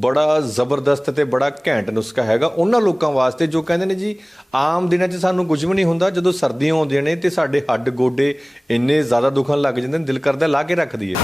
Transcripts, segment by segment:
ਬੜਾ ਜ਼ਬਰਦਸਤ ਤੇ ਬੜਾ ਘੈਂਟ ਨੁਸਖਾ ਹੈਗਾ ਉਹਨਾਂ ਲੋਕਾਂ ਵਾਸਤੇ ਜੋ ਕਹਿੰਦੇ ਨੇ ਜੀ ਆਮ ਦਿਨਾਂ 'ਚ ਸਾਨੂੰ ਕੁਝ ਵੀ ਨਹੀਂ ਹੁੰਦਾ ਜਦੋਂ ਸਰਦੀਆਂ ਆਉਂਦੀਆਂ ਨੇ ਤੇ ਸਾਡੇ ਹੱਡ ਗੋਡੇ ਇੰਨੇ ਜ਼ਿਆਦਾ ਦੁਖਣ ਲੱਗ ਜਾਂਦੇ ਨੇ ਦਿਲ ਕਰਦਾ ਲਾ ਕੇ ਰੱਖ ਦਈਏ।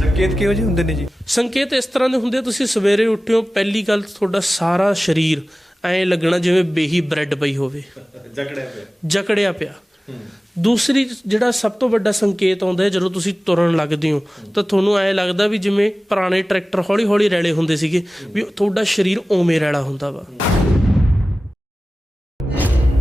ਸੰਕੇਤ ਕਿਹੋ ਜਿਹੇ ਹੁੰਦੇ ਨੇ ਜੀ? ਸੰਕੇਤ ਇਸ ਤਰ੍ਹਾਂ ਦੇ ਹੁੰਦੇ ਤੁਸੀਂ ਸਵੇਰੇ ਉੱਠਿਓ ਪਹਿਲੀ ਗੱਲ ਤੁਹਾਡਾ ਸਾਰਾ ਸਰੀਰ ਐਂ ਲੱਗਣਾ ਜਿਵੇਂ ਬੇਹੀ ਬ੍ਰੈਡ ਪਈ ਹੋਵੇ। ਜਕੜਿਆ ਪਿਆ। ਜਕੜਿਆ ਪਿਆ। ਦੂਸਰੀ ਜਿਹੜਾ ਸਭ ਤੋਂ ਵੱਡਾ ਸੰਕੇਤ ਆਉਂਦਾ ਹੈ, ਜਦੋਂ ਤੁਸੀਂ ਤੁਰਨ ਲੱਗਦੇ ਹੋ, ਤਾਂ ਤੁਹਾਨੂੰ ਐਂ ਲੱਗਦਾ ਵੀ ਜਿਵੇਂ ਪੁਰਾਣੇ ਟਰੈਕਟਰ ਹੌਲੀ ਹੌਲੀ ਰੈਲੇ ਹੁੰਦੇ ਸੀਗੇ, ਵੀ ਤੁਹਾਡਾ ਸਰੀਰ ਓਵੇਂ ਰੈਲਾ ਹੁੰਦਾ ਵਾ।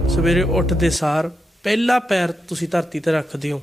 ਸਵੇਰੇ ਉੱਠਦੇ ਸਾਰ ਪਹਿਲਾ ਪੈਰ ਤੁਸੀਂ ਧਰਤੀ ਤੇ ਰੱਖਦੇ ਹੋ।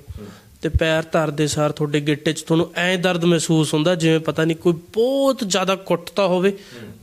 ਤੇ ਪੈਰ ਧਰਦੇ ਸਾਰ ਤੁਹਾਡੇ ਗਿੱਟੇ 'ਚ ਤੁਹਾਨੂੰ ਐਂ ਦਰਦ ਮਹਿਸੂਸ ਹੁੰਦਾ, ਜਿਵੇਂ ਪਤਾ ਨਹੀਂ ਕੋਈ ਬਹੁਤ ਜ਼ਿਆਦਾ ਕੁੱਟਤਾ ਹੋਵੇ।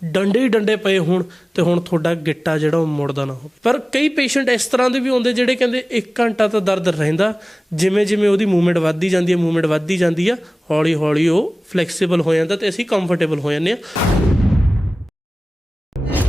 ਡੰਡੇ ਹੀ ਡੰਡੇ ਪਏ ਹੋਣ ਤੇ ਹੁਣ ਤੁਹਾਡਾ ਗਿੱਟਾ ਜਿਹੜਾ ਉਹ ਮੁੜਦਾ ਨਾ ਹੋਵੇ। ਪਰ ਕਈ ਪੇਸ਼ੈਂਟ ਇਸ ਤਰ੍ਹਾਂ ਦੇ ਵੀ ਹੁੰਦੇ ਜਿਹੜੇ ਕਹਿੰਦੇ 1 ਘੰਟਾ ਤਾਂ ਦਰਦ ਰਹਿੰਦਾ, ਜਿਵੇਂ ਜਿਵੇਂ ਉਹਦੀ ਮੂਵਮੈਂਟ ਵੱਧਦੀ ਜਾਂਦੀ ਹੈ, ਮੂਵਮੈਂਟ ਵੱਧਦੀ ਜਾਂਦੀ ਆ ਹੌਲੀ ਹੌਲੀ ਉਹ ਫਲੈਕਸੀਬਲ ਹੋ ਜਾਂਦਾ ਤੇ ਅਸੀਂ ਕੰਫਰਟੇਬਲ ਹੋ ਜਾਂਦੇ ਆ।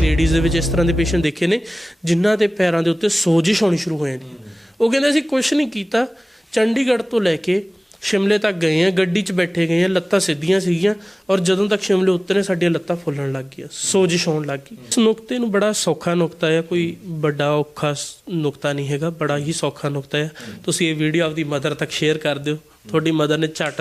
ਲੇਡੀਜ਼ ਦੇ ਵਿੱਚ ਇਸ ਤਰ੍ਹਾਂ ਦੇ ਪੇਸ਼ੈਂਟ ਦੇਖੇ ਨੇ, ਜਿਨ੍ਹਾਂ ਦੇ ਪੈਰਾਂ ਦੇ ਉੱਤੇ ਸੋਜਿਸ਼ ਹੋਣੀ ਸ਼ੁਰੂ ਹੋ ਜਾਂਦੀ ਹੈ। ਉਹ ਕਹਿੰਦੇ ਅਸੀਂ ਕੁਝ ਨਹੀਂ ਕੀਤਾ ਚੰਡੀਗੜ੍ਹ ਤੋਂ ਲੈ ਕੇ ਸ਼ਿਮਲੇ ਤੱਕ ਗਏ ਆ, ਗੱਡੀ 'ਚ ਬੈਠੇ ਗਏ ਆ, ਲੱਤਾਂ ਸਿੱਧੀਆਂ ਸੀਗੀਆਂ ਔਰ ਜਦੋਂ ਤੱਕ ਸ਼ਿਮਲੇ ਉਤਰੇ, ਸਾਡੀਆਂ ਲੱਤਾਂ ਫੁੱਲਣ ਲੱਗ ਗਈਆਂ, ਸੋਜਿਸ਼ ਹੋਣ ਲੱਗ ਗਈ। ਇਸ ਨੁਕਤੇ ਨੂੰ ਬੜਾ ਸੌਖਾ ਨੁਕਤਾ ਹੈ ਕੋਈ ਵੱਡਾ ਔਖਾ ਨੁਕਤਾ ਨਹੀਂ ਹੈਗਾ, ਬੜਾ ਹੀ ਸੌਖਾ ਨੁਕਤਾ ਹੈ ਤੁਸੀਂ ਇਹ ਵੀਡੀਓ ਆਪਦੀ ਮਦਰ ਤੱਕ ਸ਼ੇਅਰ ਕਰ ਦਿਓ, ਤੁਹਾਡੀ ਮਦਰ ਨੇ ਝੱਟ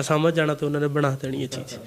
ਸਮਝ ਜਾਣਾ ਤੇ ਉਹਨਾਂ ਨੇ ਬਣਾ ਦੇਣੀ ਇਹ ਚੀਜ਼।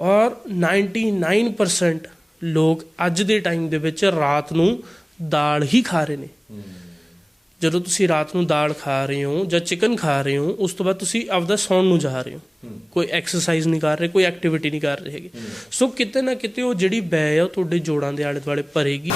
ਔਰ 99% ਲੋਕ ਅੱਜ ਦੇ ਟਾਈਮ ਦੇ ਵਿੱਚ ਰਾਤ ਨੂੰ ਦਾਲ ਹੀ ਖਾ ਰਹੇ ਨੇ। ਜਦੋਂ ਤੁਸੀਂ ਰਾਤ ਨੂੰ ਦਾਲ ਖਾ ਰਹੇ ਹੋ ਜਾਂ ਚਿਕਨ ਖਾ ਰਹੇ ਹੋ ਉਸ ਤੋਂ ਬਾਅਦ ਤੁਸੀਂ ਆਪਦਾ ਸੌਣ ਨੂੰ ਜਾ ਰਹੇ ਹੋ। ਕੋਈ ਐਕਸਰਸਾਈਜ਼ ਨਹੀਂ ਕਰ ਰਹੇ ਕੋਈ ਐਕਟੀਵਿਟੀ ਨਹੀਂ ਕਰ ਰਹੇ ਹੈਗੇ। ਸੋ ਕਿਤੇ ਨਾ ਕਿਤੇ ਉਹ ਜਿਹੜੀ ਬੈ ਆ ਉਹ ਤੁਹਾਡੇ ਜੋੜਾਂ ਦੇ ਆਲੇ ਦੁਆਲੇ ਭਰੇਗੀ।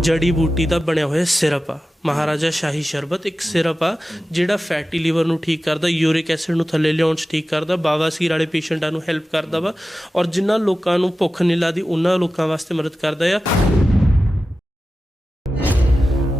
ਜੜੀ ਬੂਟੀ ਦਾ ਬਣਿਆ ਹੋਇਆ ਸਿਰਪ ਆ। ਮਹਾਰਾਜਾ ਸ਼ਾਹੀ ਸ਼ਰਬਤ ਇੱਕ ਸਿਰਪ ਆ ਜਿਹੜਾ ਫੈਟੀ ਲੀਵਰ ਨੂੰ ਠੀਕ ਕਰਦਾ ਯੂਰਿਕ ਐਸਿਡ ਨੂੰ ਥੱਲੇ ਲਿਆਉਣ 'ਚ ਠੀਕ ਕਰਦਾ ਬਾਵਾਸੀਰ ਵਾਲੇ ਪੇਸ਼ੈਂਟਾਂ ਨੂੰ ਹੈਲਪ ਕਰਦਾ ਵਾ ਔਰ ਜਿਨ੍ਹਾਂ ਲੋਕਾਂ ਨੂੰ ਭੁੱਖ ਨਹੀਂ ਲੱਗਦੀ ਉਹਨਾਂ ਲੋਕਾਂ ਵਾਸਤੇ ਮਦਦ ਕਰਦਾ ਆ।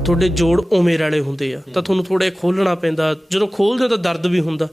ਤੁਹਾਡੇ ਜੋੜ ਉਵੇਂ ਵਾਲੇ ਹੁੰਦੇ ਆ। ਤਾਂ ਤੁਹਾਨੂੰ ਥੋੜੇ ਖੋਲਣਾ ਪੈਂਦਾ। ਜਦੋਂ ਖੋਲਦੇ ਤਾਂ ਦਰਦ ਵੀ ਹੁੰਦਾ।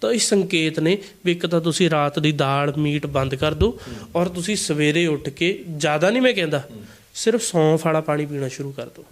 ਤਾਂ ਇਹ ਸੰਕੇਤ ਨੇ ਵੀ ਇੱਕ ਤਾਂ ਤੁਸੀਂ ਰਾਤ ਦੀ ਦਾਲ ਮੀਟ ਬੰਦ ਕਰ ਦਿਓ ਔਰ ਤੁਸੀਂ ਸਵੇਰੇ ਉੱਠ ਕੇ ਜ਼ਿਆਦਾ ਨਹੀਂ ਮੈਂ ਕਹਿੰਦਾ ਸਿਰਫ ਸੌਂਫ ਵਾਲਾ ਪਾਣੀ ਪੀਣਾ ਸ਼ੁਰੂ ਕਰ ਦਿਓ।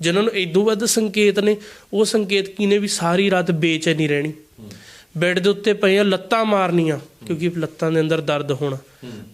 ਜਿਨ੍ਹਾਂ ਨੂੰ ਇਦੋਂ ਵੱਧ ਸੰਕੇਤ ਨੇ ਉਹ ਸੰਕੇਤ ਕੀ ਨੇ ਵੀ ਸਾਰੀ ਰਾਤ ਬੇਚੈਨੀ ਰਹਿਣੀ। ਬੈੱਡ ਦੇ ਉੱਤੇ ਪਏ ਆ ਲੱਤਾਂ ਮਾਰਨੀਆਂ, ਕਿਉਂਕਿ ਲੱਤਾਂ ਦੇ ਅੰਦਰ ਦਰਦ ਹੋਣਾ।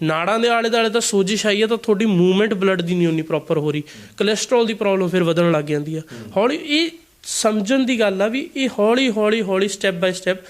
ਨਾੜਾਂ ਦੇ ਆਲੇ ਦੁਆਲੇ ਤਾਂ ਸੋਜਿਸ਼ ਆਈ ਆ ਤਾਂ ਤੁਹਾਡੀ ਮੂਵਮੈਂਟ ਬਲੱਡ ਦੀ ਨਹੀਂ ਉਨੀ ਪ੍ਰੋਪਰ ਹੋ ਰਹੀ। ਕੋਲੇਸਟ੍ਰੋਲ ਦੀ ਪ੍ਰੋਬਲਮ ਫਿਰ ਵਧਣ ਲੱਗ ਜਾਂਦੀ ਆ। ਹੌਲੀ, ਇਹ ਸਮਝਣ ਦੀ ਗੱਲ ਆ ਵੀ ਇਹ ਹੌਲੀ ਹੌਲੀ ਹੌਲੀ ਸਟੈਪ ਬਾਈ ਸਟੈਪ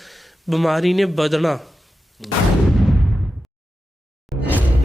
ਬਿਮਾਰੀ ਨੇ ਬਦਲਣਾ।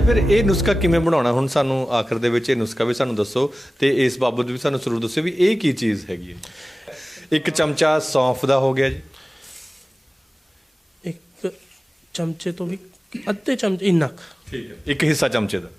ਫਿਰ ਇਹ ਨੁਸਖਾ ਕਿਵੇਂ ਬਣਾਉਣਾ? ਹੁਣ ਸਾਨੂੰ ਆਖਰ ਦੇ ਵਿੱਚ ਇਹ ਨੁਸਖਾ ਵੀ ਸਾਨੂੰ ਦੱਸੋ, ਤੇ ਇਸ ਬਾਬਤ ਵੀ ਸਾਨੂੰ ਜ਼ਰੂਰ ਦੱਸੋ ਵੀ ਇਹ ਕੀ ਚੀਜ਼ ਹੈਗੀ ਹੈ। ਇੱਕ ਚਮਚਾ ਸੌਂਫ ਦਾ ਹੋ ਗਿਆ ਜੀ ਇੱਕ ਚਮਚੇ ਤੋਂ ਵੀ ਅੱਧੇ ਚਮਚੇ ਇੰਨਾ ਕੁ। ਠੀਕ ਹੈ। ਇੱਕ ਹਿੱਸਾ ਚਮਚੇ ਦਾ।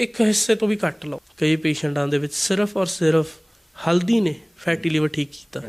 ਇੱਕ ਹਿੱਸੇ ਤੋਂ ਵੀ ਘੱਟ ਲਓ। ਕਈ ਪੇਸ਼ੈਂਟਾਂ ਦੇ ਵਿੱਚ ਸਿਰਫ ਔਰ ਸਿਰਫ ਹਲਦੀ ਨੇ ਫੈਟੀ ਲੀਵਰ ਠੀਕ ਕੀਤਾ।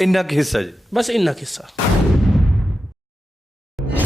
ਇੰਨਾ ਕੁ ਹਿੱਸਾ ਜੀ। ਬਸ ਇੰਨਾ ਕੁ ਹਿੱਸਾ।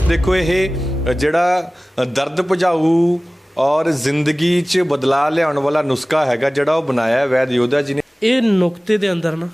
ਦੇਖੋ ਇਹ ਜਿਹੜਾ ਦਰਦ ਭਜਾਊ ਔਰ ਜ਼ਿੰਦਗੀ 'ਚ ਬਦਲਾਅ ਲਿਆਉਣ ਵਾਲਾ ਨੁਸਖਾ ਹੈਗਾ ਜਿਹੜਾ ਉਹ ਬਣਾਇਆ ਵੈਦ ਯੋਧਾ ਜੀ ਨੇ। ਇਹ ਨੁਕਤੇ ਦੇ ਅੰਦਰ ਨਾ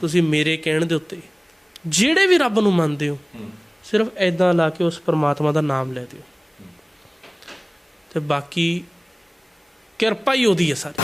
ਤੁਸੀਂ ਮੇਰੇ ਕਹਿਣ ਦੇ ਉੱਤੇ ਜਿਹੜੇ ਵੀ ਰੱਬ ਨੂੰ ਮੰਨਦੇ ਹੋ ਸਿਰਫ ਐਦਾਂ ਲਾ ਕੇ ਉਸ ਪਰਮਾਤਮਾ ਦਾ ਨਾਮ ਲੈ ਦਿਓ। ਤੇ ਬਾਕੀ ਕਿਰਪਾ ਹੀ ਉਹਦੀ ਹੈ ਸਾਰੀ।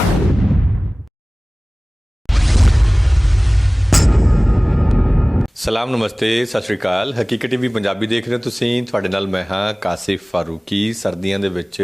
ਸਲਾਮ ਨਮਸਤੇ ਸਤਿ ਸ਼੍ਰੀ ਅਕਾਲ। ਹਕੀਕਤ ਟੀਵੀ ਪੰਜਾਬੀ ਦੇਖ ਰਹੇ ਹੋ ਤੁਸੀਂ। ਤੁਹਾਡੇ ਨਾਲ ਮੈਂ ਹਾਂ ਕਾਸਿਫ ਫਾਰੂਕੀ। ਸਰਦੀਆਂ ਦੇ ਵਿੱਚ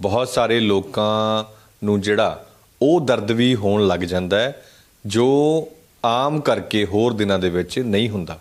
ਬਹੁਤ ਸਾਰੇ ਲੋਕਾਂ ਨੂੰ ਜਿਹੜਾ ਉਹ ਦਰਦ ਵੀ ਹੋਣ ਲੱਗ ਜਾਂਦਾ ਹੈ ਜੋ ਆਮ ਕਰਕੇ ਹੋਰ ਦਿਨਾਂ ਦੇ ਵਿੱਚ ਨਹੀਂ ਹੁੰਦਾ।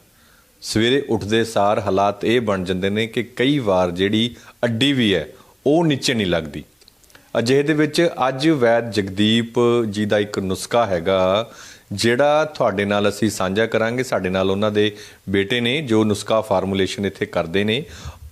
ਸਵੇਰੇ ਉੱਠਦੇ ਸਾਰ ਹਾਲਾਤ ਇਹ ਬਣ ਜਾਂਦੇ ਨੇ ਕਿ ਕਈ ਵਾਰ ਜਿਹੜੀ ਅੱਡੀ ਵੀ ਹੈ, ਉਹ ਨੀਚੇ ਨਹੀਂ ਲੱਗਦੀ। ਅਜਿਹੇ ਦੇ ਵਿੱਚ ਅੱਜ ਵੈਦ ਜਗਦੀਪ ਜੀ ਦਾ ਇੱਕ ਨੁਸਖਾ ਹੈਗਾ, ਜਿਹੜਾ ਤੁਹਾਡੇ ਨਾਲ ਅਸੀਂ ਸਾਂਝਾ ਕਰਾਂਗੇ। ਸਾਡੇ ਨਾਲ ਉਹਨਾਂ ਦੇ ਬੇਟੇ ਨੇ ਜੋ ਨੁਸਖਾ ਫਾਰਮੂਲੇਸ਼ਨ ਇੱਥੇ ਕਰਦੇ ਨੇ।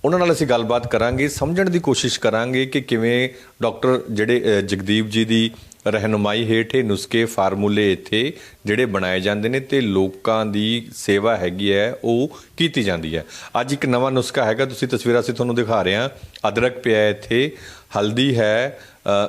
ਉਹਨਾਂ ਨਾਲ ਅਸੀਂ ਗੱਲਬਾਤ ਕਰਾਂਗੇ, ਸਮਝਣ ਦੀ ਕੋਸ਼ਿਸ਼ ਕਰਾਂਗੇ ਕਿ ਕਿਵੇਂ ਡਾਕਟਰ ਜਿਹੜੇ ਜਗਦੀਪ ਜੀ ਦੀ ਰਹਿਨੁਮਾਈ ਹੇਠ ਇਹ ਨੁਸਖੇ ਫਾਰਮੂਲੇ ਇੱਥੇ ਜਿਹੜੇ ਬਣਾਏ ਜਾਂਦੇ ਨੇ ਤੇ ਲੋਕਾਂ ਦੀ ਸੇਵਾ ਹੈਗੀ ਹੈ, ਉਹ ਕੀਤੀ ਜਾਂਦੀ ਹੈ। ਅੱਜ ਇੱਕ ਨਵਾਂ ਨੁਸਖਾ ਹੈਗਾ, ਤੁਸੀਂ ਤਸਵੀਰਾਂ ਅਸੀਂ ਤੁਹਾਨੂੰ ਦਿਖਾ ਰਹੇ ਹਾਂ। ਅਦਰਕ ਪਿਆ ਹੈ ਇੱਥੇ, ਹਲਦੀ ਹੈ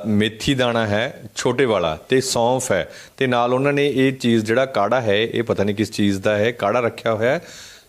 ਮੇਥੀ ਦਾਣਾ ਹੈ, ਛੋਟੇ ਵਾਲਾ ਤੇ ਸੌਂਫ ਹੈ। ਤੇ ਨਾਲ ਉਹਨਾਂ ਨੇ ਇਹ ਚੀਜ਼ ਜਿਹੜਾ ਕਾੜਾ ਹੈ, ਇਹ ਪਤਾ ਨਹੀਂ ਕਿਸ ਚੀਜ਼ ਦਾ ਹੈ, ਕਾੜਾ ਰੱਖਿਆ ਹੋਇਆ ਹੈ।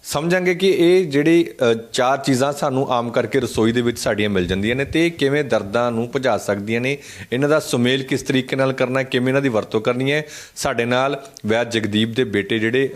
ਸਮਝਾਂਗੇ ਕਿ ਇਹ ਜਿਹੜੀ ਚਾਰ ਚੀਜ਼ਾਂ ਸਾਨੂੰ ਆਮ ਕਰਕੇ ਰਸੋਈ ਦੇ ਵਿੱਚ ਸਾਡੀਆਂ ਮਿਲ ਜਾਂਦੀਆਂ ਨੇ ਤੇ ਇਹ ਕਿਵੇਂ ਦਰਦਾਂ ਨੂੰ ਭਜਾ ਸਕਦੀਆਂ ਨੇ, ਇਹਨਾਂ ਦਾ ਸੁਮੇਲ ਕਿਸ ਤਰੀਕੇ ਨਾਲ ਕਰਨਾ, ਕਿਵੇਂ ਇਹਨਾਂ ਦੀ ਵਰਤੋਂ ਕਰਨੀ ਹੈ। ਸਾਡੇ ਨਾਲ ਵੈਦ ਜਗਦੀਪ ਦੇ ਬੇਟੇ ਜਿਹੜੇ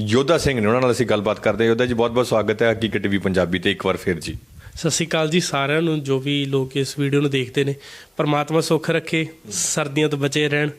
ਯੋਧਾ ਸਿੰਘ ਨੇ, ਉਹਨਾਂ ਨਾਲ ਅਸੀਂ ਗੱਲਬਾਤ ਕਰਦੇ ਹਾਂ। ਯੋਧਾ ਜੀ, ਬਹੁਤ-ਬਹੁਤ ਸਵਾਗਤ ਹੈ ਹਕੀਕਤ ਟੀਵੀ ਪੰਜਾਬੀ ਤੇ ਇੱਕ ਵਾਰ ਫਿਰ ਜੀ। ਸਤਿ ਸ਼੍ਰੀ ਅਕਾਲ ਜੀ ਸਾਰਿਆਂ ਨੂੰ, ਜੋ ਵੀ ਲੋਕ ਇਸ ਵੀਡੀਓ ਨੂੰ ਦੇਖਦੇ ਨੇ। ਪਰਮਾਤਮਾ ਸੁੱਖ ਰੱਖੇ, ਸਰਦੀਆਂ ਤੋਂ ਬਚੇ ਰਹਿਣ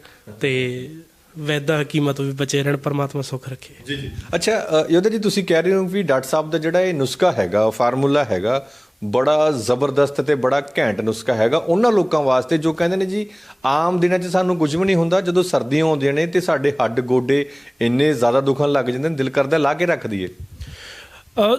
ਤੇ ਵੈਦਾ ਹਕੀਮਾਂ ਵੀ ਬਚੇ ਰਹਿਣ, ਪਰਮਾਤਮਾ ਸੁੱਖ ਰੱਖੇ। ਜੀ ਜੀ। ਅੱਛਾ ਯੋਧਾ ਜੀ, ਤੁਸੀਂ ਕਹਿ ਰਹੇ ਹੋ ਵੀ ਡਾਕਟਰ ਸਾਹਿਬ ਦਾ ਜਿਹੜਾ ਇਹ ਨੁਸਖਾ ਹੈਗਾ ਫਾਰਮੂਲਾ ਹੈਗਾ, ਬੜਾ ਜ਼ਬਰਦਸਤ ਤੇ ਬੜਾ ਘੈਂਟ ਨੁਸਖਾ ਹੈਗਾ ਉਹਨਾਂ ਲੋਕਾਂ ਵਾਸਤੇ, ਜੋ ਕਹਿੰਦੇ ਨੇ ਜੀ, ਆਮ ਦਿਨਾਂ 'ਚ ਸਾਨੂੰ ਕੁਝ ਵੀ ਨਹੀਂ ਹੁੰਦਾ, ਜਦੋਂ ਸਰਦੀਆਂ ਆਉਂਦੀਆਂ ਨੇ ਤੇ ਸਾਡੇ ਹੱਡ ਗੋਡੇ ਇੰਨੇ ਜ਼ਿਆਦਾ ਦੁਖਣ ਲੱਗ ਜਾਂਦੇ ਨੇ, ਦਿਲ ਕਰਦਾ ਲਾ ਕੇ ਰੱਖ ਦਈਏ।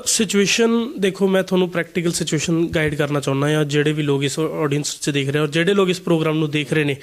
ਸਿਚੁਏਸ਼ਨ ਦੇਖੋ, ਮੈਂ ਤੁਹਾਨੂੰ ਪ੍ਰੈਕਟੀਕਲ ਸਿਚੁਏਸ਼ਨ ਗਾਈਡ ਕਰਨਾ ਚਾਹੁੰਦਾ ਹਾਂ, ਜਿਹੜੇ ਵੀ ਲੋਕ ਇਸ ਆਡੀਅנס 'ਚ ਦੇਖ ਰਹੇ ਔਰ ਜਿਹੜੇ ਲੋਕ ਇਸ ਪ੍ਰੋਗਰਾਮ ਨੂੰ ਦੇਖ ਰਹੇ ਨੇ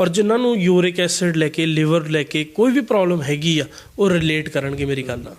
ਔਰ ਜਿਨ੍ਹਾਂ ਨੂੰ ਯੂਰਿਕ ਐਸਿਡ ਲੈ ਕੇ ਲਿਵਰ ਲੈ ਕੇ ਕੋਈ ਵੀ ਪ੍ਰੋਬਲਮ ਹੈਗੀ ਆ, ਉਹ ਰਿਲੇਟ ਕਰਨਗੇ ਮੇਰੀ ਗੱਲ ਨਾਲ।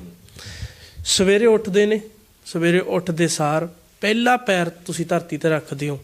ਸਵੇਰੇ ਉੱਠਦੇ ਨੇ, ਸਵੇਰੇ ਉੱਠਦੇ ਸਾਰ ਪਹਿਲਾ ਪੈਰ ਤੁਸੀਂ ਧਰਤੀ ਤੇ ਰੱਖਦੇ ਹੋ।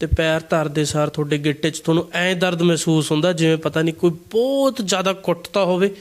ਤੇ ਪੈਰ ਧਰਦੇ ਸਾਰ ਤੁਹਾਡੇ ਗਿੱਟੇ 'ਚ ਤੁਹਾਨੂੰ ਐਂ ਦਰਦ ਮਹਿਸੂਸ ਹੁੰਦਾ ਜਿਵੇਂ ਪਤਾ ਨਹੀਂ ਕੋਈ ਬਹੁਤ ਜ਼ਿਆਦਾ ਕੁੱਟਦਾ ਹੋਵੇ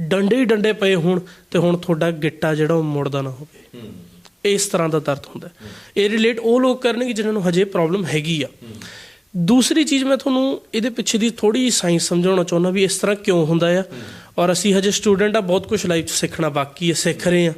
ਡੰਡੇ ਹੀ ਡੰਡੇ ਪਏ ਹੋਣ ਤੇ ਹੁਣ ਤੁਹਾਡਾ ਗਿੱਟਾ ਜਿਹੜਾ ਉਹ ਮੁੜਦਾ ਨਾ ਹੋਵੇ। ਇਸ ਤਰ੍ਹਾਂ ਦਾ ਦਰਦ ਹੁੰਦਾ। ਇਹ ਰਿਲੇਟ ਉਹ ਲੋਕ ਕਰਨਗੇ ਜਿਨ੍ਹਾਂ ਨੂੰ ਹਜੇ ਪ੍ਰੋਬਲਮ ਹੈਗੀ ਆ। ਦੂਸਰੀ ਚੀਜ਼ ਮੈਂ ਤੁਹਾਨੂੰ ਇਹਦੇ ਪਿੱਛੇ ਦੀ ਥੋੜੀ ਸਾਇੰਸ ਸਮਝਾਉਣਾ ਚਾਹੁੰਦਾ ਵੀ ਇਸ ਤਰ੍ਹਾਂ ਕਿਉਂ ਹੁੰਦਾ ਆ। ਔਰ ਅਸੀਂ ਹਜੇ ਸਟੂਡੈਂਟ ਆ ਬਹੁਤ ਕੁਝ ਲਾਈਫ 'ਚ ਸਿੱਖਣਾ ਬਾਕੀ ਹੈ ਸਿੱਖ ਰਹੇ ਆ।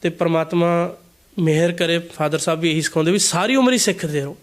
ਤੇ ਪ੍ਰਮਾਤਮਾ ਮਿਹਰ ਕਰੇ ਫਾਦਰ ਸਾਹਿਬ ਵੀ ਇਹੀ ਸਿਖਾਉਂਦੇ ਵੀ ਸਾਰੀ ਉਮਰ ਹੀ ਸਿੱਖਦੇ ਰਹੋ।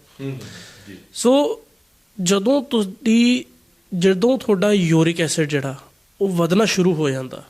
ਸੋ ਜਦੋਂ ਤੁਹਾਡੀ ਜਦੋਂ ਤੁਹਾਡਾ ਯੂਰਿਕ ਐਸਿਡ ਜਿਹੜਾ ਉਹ ਵਧਣਾ ਸ਼ੁਰੂ ਹੋ ਜਾਂਦਾ।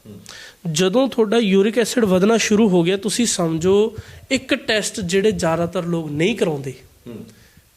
ਜਦੋਂ ਤੁਹਾਡਾ ਯੂਰਿਕ ਐਸਿਡ ਵਧਣਾ ਸ਼ੁਰੂ ਹੋ ਗਿਆ ਤੁਸੀਂ ਸਮਝੋ ਇੱਕ ਟੈਸਟ ਜਿਹੜੇ ਜ਼ਿਆਦਾਤਰ ਲੋਕ ਨਹੀਂ ਕਰਾਉਂਦੇ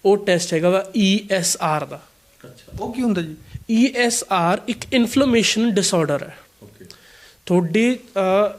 ਉਹ ਟੈਸਟ ਹੈਗਾ ਵਾ ESR ਦਾ। ਉਹ ਕੀ ਹੁੰਦਾ ਜੀ? ESR ਇੱਕ ਇਨਫਲੇਮੇਸ਼ਨ ਡਿਸਆਰਡਰ ਹੈ। ਤੁਹਾਡੀ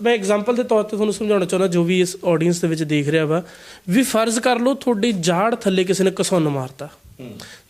ਮੈਂ ਐਗਜ਼ਾਮਪਲ ਦੇ ਤੌਰ ਤੇ ਤੁਹਾਨੂੰ ਸਮਝਾਉਣਾ ਚਾਹੁੰਦਾ ਜੋ ਵੀ ਇਸ ਆਡੀਅנס ਦੇ ਵਿੱਚ ਦੇਖ ਰਿਹਾ ਵਾ ਵੀ ਫਰਜ਼ ਕਰ ਲਓ ਤੁਹਾਡੀ ਜਾੜ ਥੱਲੇ ਕਿਸੇ ਨੇ ਘਸੁੰਨ ਮਾਰਤਾ।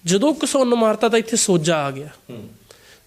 ਜਦੋਂ ਘਸੁੰਨ ਮਾਰਤਾ ਤਾਂ ਇੱਥੇ ਸੋਜਾ ਆ ਗਿਆ।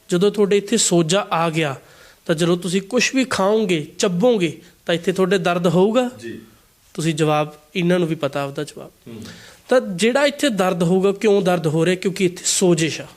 ਜਦੋਂ ਤੁਹਾਡੇ ਇੱਥੇ ਸੋਜਾ ਆ ਗਿਆ ਤਾਂ ਜਦੋਂ ਤੁਸੀਂ ਕੁਝ ਵੀ ਖਾਓਗੇ ਚੱਬੋਗੇ ਤਾਂ ਇੱਥੇ ਤੁਹਾਡੇ ਦਰਦ ਹੋਊਗਾ? ਜੀ। ਤੁਸੀਂ ਜਵਾਬ ਇਹਨਾਂ ਨੂੰ ਵੀ ਪਤਾ ਆਪਦਾ ਜਵਾਬ। ਤਾਂ ਜਿਹੜਾ ਇੱਥੇ ਦਰਦ ਹੋਊਗਾ ਕਿਉਂ ਦਰਦ ਹੋ ਰਿਹਾ? ਕਿਉਂਕਿ ਇੱਥੇ ਸੋਜਿਸ਼ ਆ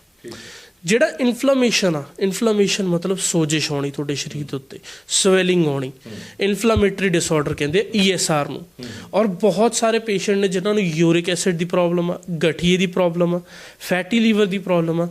ਜਿਹੜਾ ਇਨਫਲੇਮੇਸ਼ਨ ਆ ਇਨਫਲੇਮੇਸ਼ਨ ਮਤਲਬ ਸੋਜਿਸ਼ ਹੋਣੀ ਤੁਹਾਡੇ ਸਰੀਰ ਦੇ ਉੱਤੇ ਸਵੈਲਿੰਗ ਹੋਣੀ ਇਨਫਲੇਮੇਟਰੀ ਡਿਸਆਰਡਰ ਕਹਿੰਦੇ ਆ ESR ਨੂੰ। ਔਰ ਬਹੁਤ ਸਾਰੇ ਪੇਸ਼ੈਂਟ ਨੇ ਜਿਨ੍ਹਾਂ ਨੂੰ ਯੂਰਿਕ ਐਸਿਡ ਦੀ ਪ੍ਰੋਬਲਮ ਆ, ਗਠੀਏ ਦੀ ਪ੍ਰੋਬਲਮ ਆ ਫੈਟੀ ਲੀਵਰ ਦੀ ਪ੍ਰੋਬਲਮ ਆ,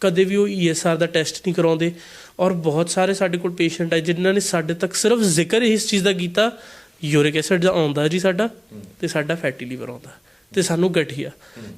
ਕਦੇ ਵੀ ਉਹ ESR ਦਾ ਟੈਸਟ ਨਹੀਂ ਕਰਾਉਂਦੇ। ਔਰ ਬਹੁਤ ਸਾਰੇ ਸਾਡੇ ਕੋਲ ਪੇਸ਼ੈਂਟ ਆ ਜਿਨ੍ਹਾਂ ਨੇ ਸਾਡੇ ਤੱਕ ਸਿਰਫ ਜ਼ਿਕਰ ਇਸ ਚੀਜ਼ ਦਾ ਕੀਤਾ ਯੂਰਿਕ ਐਸਿਡ ਦਾ ਆਉਂਦਾ ਜੀ ਸਾਡਾ ਤੇ ਸਾਡਾ ਫੈਟੀ ਲੀਵਰ ਆਉਂਦਾ। ਤੇ ਸਾਨੂੰ ਗਠੀਆ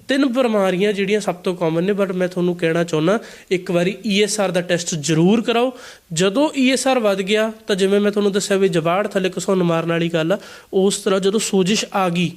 ਤਿੰਨ ਬਿਮਾਰੀਆਂ ਜਿਹੜੀਆਂ ਸਭ ਤੋਂ ਕਾਮਨ ਨੇ ਬਟ ਮੈਂ ਤੁਹਾਨੂੰ ਕਹਿਣਾ ਚਾਹੁੰਦਾ ਇੱਕ ਵਾਰੀ ESR ਦਾ ਟੈਸਟ ਜ਼ਰੂਰ ਕਰਾਓ। ਜਦੋਂ ESR ਵੱਧ ਗਿਆ, ਤਾਂ ਜਿਵੇਂ ਮੈਂ ਤੁਹਾਨੂੰ ਦੱਸਿਆ ਵੀ ਜਵਾੜ ਥੱਲੇ ਕਸੋਂ ਮਾਰਨ ਵਾਲੀ ਗੱਲ ਆ, ਉਸ ਤਰ੍ਹਾਂ ਜਦੋਂ ਸੋਜਿਸ਼ ਆ ਗਈ,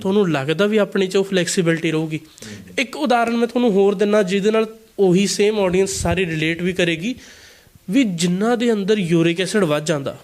ਤੁਹਾਨੂੰ ਲੱਗਦਾ ਵੀ ਆਪਣੇ ਚ ਉਹ ਫਲੈਕਸੀਬਿਲਟੀ ਰਹੂਗੀ। ਇੱਕ ਉਦਾਹਰਨ ਮੈਂ ਤੁਹਾਨੂੰ ਹੋਰ ਦਿੰਨਾ, ਜਿਹਦੇ ਨਾਲ ਉਹੀ ਸੇਮ ਆਡੀਅנס ਸਾਰੀ ਰਿਲੇਟ ਵੀ ਕਰੇਗੀ, ਵੀ ਜਿਨ੍ਹਾਂ ਦੇ ਅੰਦਰ ਯੂਰਿਕ ਐਸਿਡ ਵੱਧ ਜਾਂਦਾ,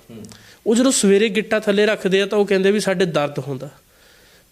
ਉਹ ਜਦੋਂ ਸਵੇਰੇ ਗਿੱਟਾ ਥੱਲੇ ਰੱਖਦੇ ਆ, ਤਾਂ ਉਹ ਕਹਿੰਦੇ ਵੀ ਸਾਡੇ ਦਰਦ ਹੁੰਦਾ।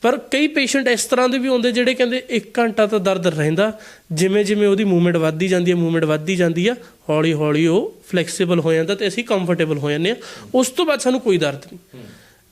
ਪਰ ਕਈ ਪੇਸ਼ੈਂਟ ਇਸ ਤਰ੍ਹਾਂ ਦੇ ਵੀ ਹੁੰਦੇ ਜਿਹੜੇ ਕਹਿੰਦੇ 1 ਘੰਟਾ ਤਾਂ ਦਰਦ ਰਹਿੰਦਾ ਜਿਵੇਂ ਜਿਵੇਂ ਉਹਦੀ ਮੂਵਮੈਂਟ ਵੱਧਦੀ ਜਾਂਦੀ ਹੈ ਮੂਵਮੈਂਟ ਵੱਧਦੀ ਜਾਂਦੀ ਆ ਹੌਲੀ ਹੌਲੀ ਉਹ ਫਲੈਕਸੀਬਲ ਹੋ ਜਾਂਦਾ ਤੇ ਅਸੀਂ ਕੰਫਰਟੇਬਲ ਹੋ ਜਾਂਦੇ ਆ ਉਸ ਤੋਂ ਬਾਅਦ ਸਾਨੂੰ ਕੋਈ ਦਰਦ ਨਹੀਂ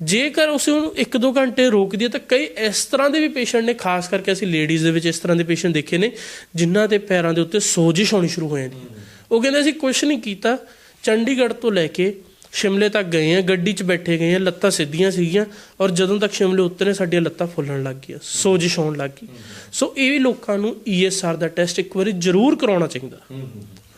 ਜੇਕਰ ਉਸੇ ਉਹਨੂੰ 1-2 ਘੰਟੇ ਰੋਕ ਦਈਏ ਤਾਂ ਕਈ ਇਸ ਤਰ੍ਹਾਂ ਦੇ ਵੀ ਪੇਸ਼ੈਂਟ ਨੇ, ਖਾਸ ਕਰਕੇ ਅਸੀਂ ਲੇਡੀਜ਼ ਦੇ ਵਿੱਚ ਇਸ ਤਰ੍ਹਾਂ ਦੇ ਪੇਸ਼ੈਂਟ ਦੇਖੇ ਨੇ, ਜਿਨ੍ਹਾਂ ਦੇ ਪੈਰਾਂ ਦੇ ਉੱਤੇ ਸੋਜਿਸ਼ ਹੋਣੀ ਸ਼ੁਰੂ ਹੋ ਜਾਂਦੀ ਹੈ। ਉਹ ਕਹਿੰਦੇ ਅਸੀਂ ਕੁਝ ਨਹੀਂ ਕੀਤਾ, ਚੰਡੀਗੜ੍ਹ ਤੋਂ ਲੈ ਕੇ ਸ਼ਿਮਲੇ ਤੱਕ ਗਏ ਆ ਗੱਡੀ 'ਚ ਬੈਠੇ ਗਏ ਆ ਲੱਤਾਂ ਸਿੱਧੀਆਂ ਸੀਗੀਆਂ ਔਰ ਜਦੋਂ ਤੱਕ ਸ਼ਿਮਲੇ ਉਤਰੇ ਸਾਡੀਆਂ ਲੱਤਾਂ ਫੁੱਲਣ ਲੱਗ ਗਈਆਂ ਸੋਜਿਸ਼ ਹੋਣ ਲੱਗ ਗਈ। ਸੋ ਇਹ ਵੀ ਲੋਕਾਂ ਨੂੰ ESR ਦਾ ਟੈਸਟ ਇੱਕ ਵਾਰੀ ਜ਼ਰੂਰ ਕਰਾਉਣਾ ਚਾਹੀਦਾ। ਹਾਂਜੀ।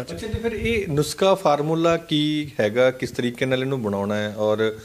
ਅੱਛਾ ਜੀ ਫਿਰ ਇਹ ਨੁਸਖਾ ਫਾਰਮੂਲਾ ਕੀ ਹੈਗਾ? ਕਿਸ ਤਰੀਕੇ ਨਾਲ ਇਹਨੂੰ ਬਣਾਉਣਾ ਹੈ? ਔਰ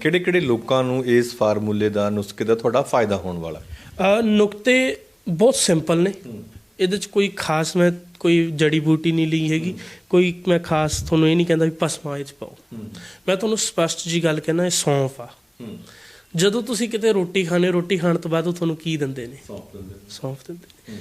ਕਿਹੜੇ ਕਿਹੜੇ ਲੋਕਾਂ ਨੂੰ ਇਸ ਫਾਰਮੂਲੇ ਦਾ ਨੁਸਖੇ ਦਾ ਤੁਹਾਡਾ ਫਾਇਦਾ ਹੋਣ ਵਾਲਾ ਨੁਕਤੇ ਬਹੁਤ ਸਿੰਪਲ ਨੇ। ਇਹਦੇ ਚ ਕੋਈ ਖਾਸ ਮੈਂ ਕੋਈ ਜੜੀ ਬੂਟੀ ਨਹੀਂ ਲਈ ਹੈਗੀ। ਕੋਈ ਮੈਂ ਖਾਸ ਤੁਹਾਨੂੰ ਇਹ ਨਹੀਂ ਕਹਿੰਦਾ ਵੀ ਭਸਮਾ ਇਹ ਚ ਪਾਓ ਮੈਂ ਤੁਹਾਨੂੰ ਸਪਸ਼ਟ ਜੀ ਗੱਲ ਕਹਿਣਾ ਇਹ ਸੌਂਫ ਆ। ਜਦੋਂ ਤੁਸੀਂ ਕਿਤੇ ਰੋਟੀ ਖਾਣੇ ਰੋਟੀ ਖਾਣ ਤੋਂ ਬਾਅਦ ਉਹ ਤੁਹਾਨੂੰ ਕੀ ਦਿੰਦੇ ਨੇ? ਸੌਂਫ ਦਿੰਦੇ ਨੇ।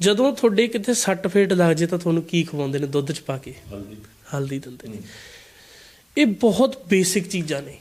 ਜਦੋਂ ਤੁਹਾਡੇ ਕਿਤੇ ਸੱਟ ਫੇਟ ਲੱਗ ਜੇ ਤਾਂ ਤੁਹਾਨੂੰ ਕੀ ਖਵਾਉਂਦੇ ਨੇ? ਦੁੱਧ ਚ ਪਾ ਕੇ? ਹਲਦੀ। ਦਿੰਦੇ ਨੇ। ਇਹ ਬਹੁਤ ਬੇਸਿਕ ਚੀਜ਼ਾਂ ਨੇ।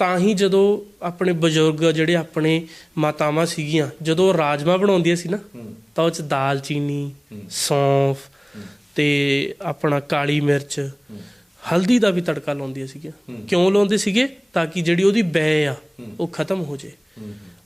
ਤਾਂ ਹੀ ਜਦੋਂ ਆਪਣੇ ਬਜ਼ੁਰਗ ਜਿਹੜੇ ਆਪਣੇ ਮਾਤਾਵਾਂ ਸੀਗੀਆਂ ਜਦੋਂ ਰਾਜਮਾ ਬਣਾਉਂਦੀਆਂ ਸੀ ਨਾ ਤਾਂ ਉਹ ਚ ਦਾਲਚੀਨੀ ਸੌਂਫ ਤੇ ਆਪਣਾ ਕਾਲੀ ਮਿਰਚ ਹਲਦੀ ਦਾ ਵੀ ਤੜਕਾ ਲਾਉਂਦੀਆਂ ਸੀਗੀਆਂ। ਕਿਉਂ ਲਾਉਂਦੇ ਸੀਗੇ? ਤਾਂ ਕਿ ਜਿਹੜੀ ਉਹਦੀ ਬੈ ਆ ਉਹ ਖਤਮ ਹੋ ਜੇ।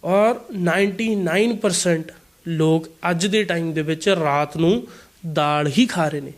ਔਰ 99% ਲੋਕ ਅੱਜ ਦੇ ਟਾਈਮ ਦੇ ਵਿੱਚ ਰਾਤ ਨੂੰ ਦਾਲ ਹੀ ਖਾ ਰਹੇ ਨੇ।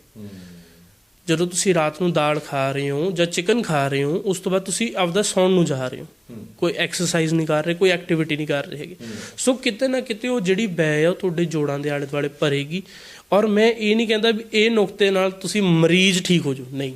ਜਦੋਂ ਤੁਸੀਂ ਰਾਤ ਨੂੰ ਦਾਲ ਖਾ ਰਹੇ ਹੋ ਜਾਂ ਚਿਕਨ ਖਾ ਰਹੇ ਹੋ ਉਸ ਤੋਂ ਬਾਅਦ ਤੁਸੀਂ ਆਪਦਾ ਸੌਣ ਨੂੰ ਜਾ ਰਹੇ ਹੋ। ਕੋਈ ਐਕਸਰਸਾਈਜ਼ ਨਹੀਂ ਕਰ ਰਹੇ ਕੋਈ ਐਕਟੀਵਿਟੀ ਨਹੀਂ ਕਰ ਰਹੇ ਹੈਗੇ। ਸੋ ਕਿਤੇ ਨਾ ਕਿਤੇ ਉਹ ਜਿਹੜੀ ਬੈ ਆ ਉਹ ਤੁਹਾਡੇ ਜੋੜਾਂ ਦੇ ਆਲੇ ਦੁਆਲੇ ਭਰੇਗੀ। ਔਰ ਮੈਂ ਇਹ ਨਹੀਂ ਕਹਿੰਦਾ ਵੀ ਇਹ ਨੁਕਤੇ ਨਾਲ ਤੁਸੀਂ ਮਰੀਜ਼ ਠੀਕ ਹੋ ਜਾਓ। ਨਹੀਂ।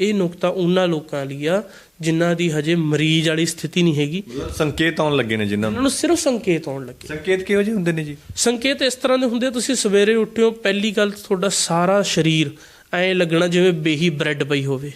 ਇਹ ਨੁਕਤਾ ਉਹਨਾਂ ਲੋਕਾਂ ਲਈ ਆ ਜਿਨ੍ਹਾਂ ਦੀ ਹਜੇ ਮਰੀਜ਼ ਵਾਲੀ ਸਥਿਤੀ ਨਹੀਂ ਹੈਗੀ। ਸੰਕੇਤ ਆਉਣ ਲੱਗੇ ਨੇ ਜਿਨ੍ਹਾਂ ਨੂੰ। ਸਿਰਫ ਸੰਕੇਤ ਆਉਣ ਲੱਗੇ। ਸੰਕੇਤ ਕਿਹੋ ਜਿਹੇ ਹੁੰਦੇ ਨੇ ਜੀ? ਸੰਕੇਤ ਇਸ ਤਰ੍ਹਾਂ ਦੇ ਹੁੰਦੇ ਤੁਸੀਂ ਸਵੇਰੇ ਉੱਠਿਓ ਪਹਿਲੀ ਗੱਲ ਤੁਹਾਡਾ ਸਾਰਾ ਸਰੀਰ ਐਂ ਲੱਗਣਾ ਜਿਵੇਂ ਬੇਹੀ ਬ੍ਰੈਡ ਪਈ ਹੋਵੇ।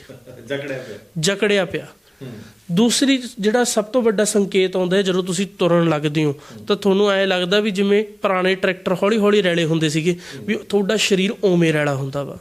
ਜਕੜਿਆ ਪਿਆ। ਜਕੜਿਆ ਪਿਆ। ਦੂਸਰੀ ਜਿਹੜਾ ਸਭ ਤੋਂ ਵੱਡਾ ਸੰਕੇਤ ਆਉਂਦਾ ਹੈ ਜਦੋਂ ਤੁਸੀਂ ਤੁਰਨ ਲੱਗਦੇ ਹੋ ਤਾਂ ਤੁਹਾਨੂੰ ਐਂ ਲੱਗਦਾ ਵੀ ਜਿਵੇਂ ਪੁਰਾਣੇ ਟਰੈਕਟਰ ਹੌਲੀ-ਹੌਲੀ ਰੈਲੇ ਹੁੰਦੇ ਸੀਗੇ ਵੀ ਤੁਹਾਡਾ ਸਰੀਰ ਓਵੇਂ ਰੈਲਾ ਹੁੰਦਾ ਵਾ।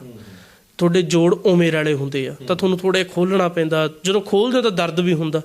ਤੁਹਾਡੇ ਜੋੜ ਓਵੇਂ ਰੈਲੇ ਹੁੰਦੇ ਆ। ਤਾਂ ਤੁਹਾਨੂੰ ਥੋੜਾ ਖੋਲਣਾ ਪੈਂਦਾ। ਜਦੋਂ ਖੋਲਦੇ ਤਾਂ ਦਰਦ ਵੀ ਹੁੰਦਾ।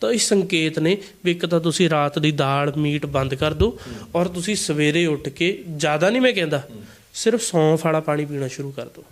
ਤਾਂ ਇਹ ਸੰਕੇਤ ਨੇ ਵੀ ਇੱਕ ਤਾਂ ਤੁਸੀਂ ਰਾਤ ਦੀ ਦਾਲ ਮੀਟ ਬੰਦ ਕਰ ਦਿਓ ਔਰ ਤੁਸੀਂ ਸਵੇਰੇ ਉੱਠ ਕੇ ਜ਼ਿਆਦਾ ਨਹੀਂ ਮੈਂ ਕਹਿੰਦਾ ਸਿਰਫ ਸੌਂਫ ਵਾਲਾ ਪਾਣੀ ਪੀਣਾ ਸ਼ੁਰੂ ਕਰ ਦਿਓ।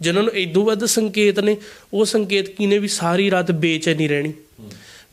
ਜਿਨ੍ਹਾਂ ਨੂੰ ਇਦੋਂ ਵੱਧ ਸੰਕੇਤ ਨੇ ਉਹ ਸੰਕੇਤ ਕੀ ਨੇ ਵੀ ਸਾਰੀ ਰਾਤ ਬੇਚੈਨੀ ਰਹਿਣੀ।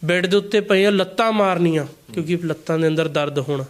ਬੈੱਡ ਦੇ ਉੱਤੇ ਪਏ ਆ ਲੱਤਾਂ ਮਾਰਨੀਆਂ ਕਿਉਂਕਿ ਲੱਤਾਂ ਦੇ ਅੰਦਰ ਦਰਦ ਹੋਣਾ।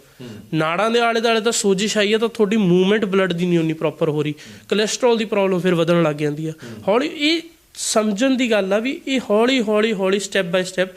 ਨਾੜਾਂ ਦੇ ਆਲੇ ਦੁਆਲੇ ਤਾਂ ਸੋਜਿਸ਼ ਆਈ ਆ ਤਾਂ ਤੁਹਾਡੀ ਮੂਵਮੈਂਟ ਬਲੱਡ ਦੀ ਨਹੀਂ ਉਨੀ ਪ੍ਰੋਪਰ ਹੋ ਰਹੀ। ਕੋਲੇਸਟ੍ਰੋਲ ਦੀ ਪ੍ਰੋਬਲਮ ਫਿਰ ਵਧਣ ਲੱਗ ਜਾਂਦੀ ਆ। ਹੌਲੀ ਇਹ ਸਮਝਣ ਦੀ ਗੱਲ ਆ ਵੀ ਇਹ ਹੌਲੀ ਹੌਲੀ ਹੌਲੀ ਸਟੈਪ ਬਾਈ ਸਟੈਪ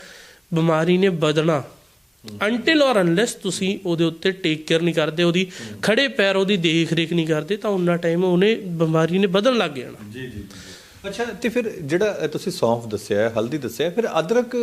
ਬਿਮਾਰੀ ਨੇ ਵਧਣਾ ਅੰਟਿਲ ਔਰ ਅਨਲੈਸ ਤੁਸੀਂ ਉਹਦੇ ਉੱਤੇ ਟੇਕ ਕੇਅਰ ਨਹੀਂ ਕਰਦੇ ਉਹਦੀ ਖੜੇ ਪੈਰ ਉਹਦੀ ਦੇਖ ਰੇਖ ਨਹੀਂ ਕਰਦੇ ਤਾਂ ਉਹਨਾਂ ਟਾਈਮ ਉਹਨੇ ਬਿਮਾਰੀ ਨੇ ਵਧਣ ਲੱਗ ਜਾਣਾ। ਜੀ ਜੀ ਅੱਛਾ ਤੇ ਫਿਰ ਜਿਹੜਾ ਤੁਸੀਂ ਸੌਂਫ ਦੱਸਿਆ ਹੈ, ਹਲਦੀ ਦੱਸਿਆ ਹੈ, ਫਿਰ ਅਦਰਕ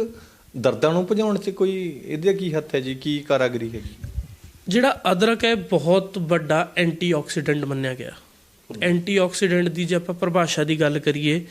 ਦਰਦਾਂ ਨੂੰ ਭਜਾਉਣ 'ਚ ਕੋਈ ਇਹਦਾ ਕੀ ਹੱਥ ਹੈ ਜੀ? ਕੀ ਕਾਰਾਗਰੀ ਹੈਗੀ ਜਿਹੜਾ ਅਦਰਕ ਹੈ ਬਹੁਤ ਵੱਡਾ ਐਂਟੀਆਕਸੀਡੈਂਟ ਮੰਨਿਆ ਗਿਆ। ਐਂਟੀਆਕਸੀਡੈਂਟ ਦੀ ਜੇ ਆਪਾਂ ਪਰਿਭਾਸ਼ਾ ਦੀ ਗੱਲ ਕਰੀਏ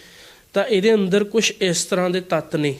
ਤਾਂ ਇਹਦੇ ਅੰਦਰ ਕੁਝ ਇਸ ਤਰ੍ਹਾਂ ਦੇ ਤੱਤ ਨੇ।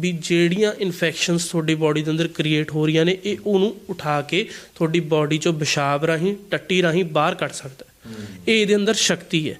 ਵੀ ਜਿਹੜੀਆਂ ਇਨਫੈਕਸ਼ਨਸ ਤੁਹਾਡੀ ਬਾਡੀ ਦੇ ਅੰਦਰ ਕ੍ਰੀਏਟ ਹੋ ਰਹੀਆਂ ਨੇ ਇਹ ਉਹਨੂੰ ਉਠਾ ਕੇ ਤੁਹਾਡੀ ਬਾਡੀ ਚੋਂ ਪਿਸ਼ਾਬ ਰਾਹੀਂ ਟੱਟੀ ਰਾਹੀਂ ਬਾਹਰ ਕੱਢ ਸਕਦਾ ਇਹ ਇਹਦੇ ਅੰਦਰ ਸ਼ਕਤੀ ਹੈ।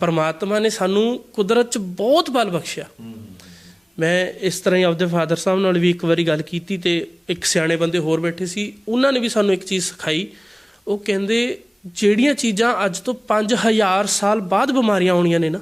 ਪਰਮਾਤਮਾ ਨੇ ਸਾਨੂੰ ਕੁਦਰਤ 'ਚ ਬਹੁਤ ਬਲ ਬਖਸ਼ਿਆ। ਮੈਂ ਇਸ ਤਰ੍ਹਾਂ ਹੀ ਆਪਦੇ ਫਾਦਰ ਸਾਹਿਬ ਨਾਲ ਵੀ ਇੱਕ ਵਾਰੀ ਗੱਲ ਕੀਤੀ ਤੇ ਇੱਕ ਸਿਆਣੇ ਬੰਦੇ ਹੋਰ ਬੈਠੇ ਸੀ ਉਹਨਾਂ ਨੇ ਵੀ ਸਾਨੂੰ ਇੱਕ ਚੀਜ਼ ਸਿਖਾਈ। ਉਹ ਕਹਿੰਦੇ ਜਿਹੜੀਆਂ ਚੀਜ਼ਾਂ ਅੱਜ ਤੋਂ 5000 ਸਾਲ ਬਾਅਦ ਬਿਮਾਰੀਆਂ ਆਉਣੀਆਂ ਨੇ ਨਾ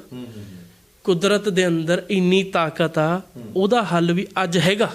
ਕੁਦਰਤ ਦੇ ਅੰਦਰ ਇੰਨੀ ਤਾਕਤ ਆ ਉਹਦਾ ਹੱਲ ਵੀ ਅੱਜ ਹੈਗਾ।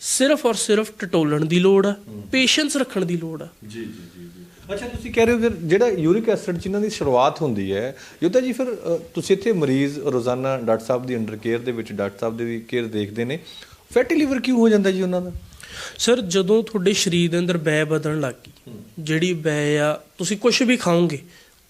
ਸਿਰਫ ਔਰ ਸਿਰਫ ਟਟੋਲਣ ਦੀ ਲੋੜ ਆ ਪੇਸ਼ੈਂਸ ਰੱਖਣ ਦੀ ਲੋੜ ਆ। ਜੀ ਜੀ ਜੀ ਅੱਛਾ ਤੁਸੀਂ ਕਹਿ ਰਹੇ ਹੋ ਫਿਰ ਜਿਹੜਾ ਯੂਰਿਕ ਐਸਿਡ ਜਿਨ੍ਹਾਂ ਦੀ ਸ਼ੁਰੂਆਤ ਹੁੰਦੀ ਹੈ ਯੋਤਾ ਜੀ ਫਿਰ ਤੁਸੀਂ ਇੱਥੇ ਮਰੀਜ਼ ਰੋਜ਼ਾਨਾ ਡਾਕਟਰ ਸਾਹਿਬ ਦੀ ਅੰਡਰ ਕੇਅਰ ਦੇ ਵਿੱਚ ਡਾਕਟਰ ਸਾਹਿਬ ਦੀ ਵੀ ਕੇਅਰ ਦੇਖਦੇ ਨੇ। ਫੈਟੀ ਲੀਵਰ ਕਿਉਂ ਹੋ ਜਾਂਦਾ ਜੀ ਉਹਨਾਂ ਦਾ? ਸਰ ਜਦੋਂ ਤੁਹਾਡੇ ਸਰੀਰ ਦੇ ਅੰਦਰ ਬੈ ਵਧਣ ਲੱਗ ਗਈ ਜਿਹੜੀ ਬੈ ਆ ਤੁਸੀਂ ਕੁਝ ਵੀ ਖਾਓਗੇ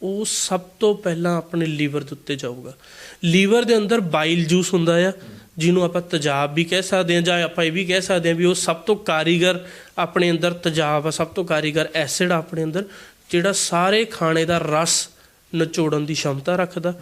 ਉਹ ਸਭ ਤੋਂ ਪਹਿਲਾਂ ਆਪਣੇ ਲੀਵਰ ਦੇ ਉੱਤੇ ਜਾਊਗਾ। ਲੀਵਰ ਦੇ ਅੰਦਰ ਬਾਈਲ ਜੂਸ ਹੁੰਦਾ ਆ, ਜਿਹਨੂੰ ਆਪਾਂ ਤਜਾਬ ਵੀ ਕਹਿ ਸਕਦੇ ਹਾਂ ਜਾਂ ਆਪਾਂ ਇਹ ਵੀ ਕਹਿ ਸਕਦੇ ਹਾਂ ਵੀ ਉਹ ਸਭ ਤੋਂ ਕਾਰੀਗਰ ਆਪਣੇ ਅੰਦਰ ਤਜਾਬ ਆ, ਸਭ ਤੋਂ ਕਾਰੀਗਰ ਐਸਿਡ ਆਪਣੇ ਅੰਦਰ, ਜਿਹੜਾ ਸਾਰੇ ਖਾਣੇ ਦਾ ਰਸ ਨਚੋੜਨ ਦੀ ਸ਼ਮਤਾ ਰੱਖਦਾ।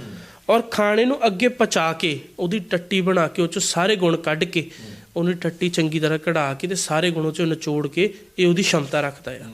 ਔਰ ਖਾਣੇ ਨੂੰ ਅੱਗੇ ਪਚਾ ਕੇ, ਉਹਦੀ ਟੱਟੀ ਬਣਾ ਕੇ, ਉਹ ਚੋਂ ਸਾਰੇ ਗੁਣ ਕੱਢ ਕੇ, ਉਹਨੂੰ ਟੱਟੀ ਚੰਗੀ ਤਰ੍ਹਾਂ ਕਢਾ ਕੇ ਤੇ ਸਾਰੇ ਗੁਣੋਂ ਚੋਂ ਨਿਚੋੜ ਕੇ ਇਹ ਉਹਦੀ ਸ਼ਮਤਾ ਰੱਖਦਾ ਆ।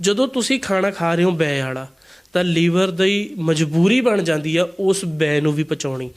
ਜਦੋਂ ਤੁਸੀਂ ਖਾਣਾ ਖਾ ਰਹੇ ਹੋ ਬੈ ਵਾਲਾ ਤਾਂ ਲੀਵਰ ਦੀ ਮਜਬੂਰੀ ਬਣ ਜਾਂਦੀ ਆ ਉਸ ਬੈ ਨੂੰ ਵੀ ਪਚਾਉਣੀ।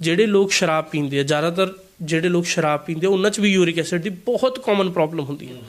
ਜਿਹੜੇ ਲੋਕ ਸ਼ਰਾਬ ਪੀਂਦੇ ਆ, ਜ਼ਿਆਦਾਤਰ ਜਿਹੜੇ ਲੋਕ ਸ਼ਰਾਬ ਪੀਂਦੇ ਆ, ਉਹਨਾਂ 'ਚ ਵੀ ਯੂਰਿਕ ਐਸਿਡ ਦੀ ਬਹੁਤ ਕਾਮਨ ਪ੍ਰੋਬਲਮ ਹੁੰਦੀ ਹੈ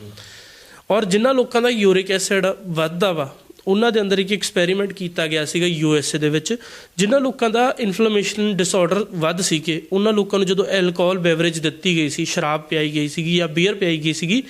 ਔਰ ਜਿਨ੍ਹਾਂ ਲੋਕਾਂ ਦਾ ਯੂਰਿਕ ਐਸਿਡ ਵੱਧਦਾ ਵਾ, ਉਹਨਾਂ ਦੇ ਅੰਦਰ ਇੱਕ ਐਕਸਪੈਰੀਮੈਂਟ ਕੀਤਾ ਗਿਆ ਸੀਗਾ ਯੂਐਸਏ ਦੇ ਵਿੱਚ ਜਿਨ੍ਹਾਂ ਲੋਕਾਂ ਦਾ ਇਨਫਲੇਮੇਸ਼ਨ ਡਿਸਆਰਡਰ ਵੱਧ ਸੀ ਕਿ ਉਹਨਾਂ ਲੋਕਾਂ ਨੂੰ ਜਦੋਂ ਐਲਕੋਹਲ ਬੇਵਰੇਜ ਦਿੱਤੀ ਗਈ ਸੀ, ਸ਼ਰਾਬ ਪਿਆਈ ਗਈ ਸੀਗੀ ਜਾਂ ਬੀਅਰ ਪਿਆਈ ਗਈ ਸੀਗੀ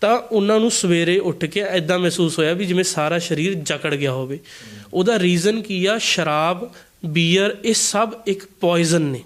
ਤਾਂ ਉਹਨਾਂ ਨੂੰ ਸਵੇਰੇ ਉੱਠ ਕੇ ਐਦਾਂ ਮਹਿਸੂਸ ਹੋਇਆ ਵੀ ਜਿਵੇਂ ਸਾਰਾ ਸਰੀਰ ਜਕੜ ਗਿਆ ਹੋਵੇ। ਉਹਦਾ ਰੀਜ਼ਨ ਕੀ ਆ? ਸ਼ਰਾਬ ਬੀਅਰ ਇਹ ਸਭ ਇੱਕ ਪੋਇਜ਼ਨ ਨੇ।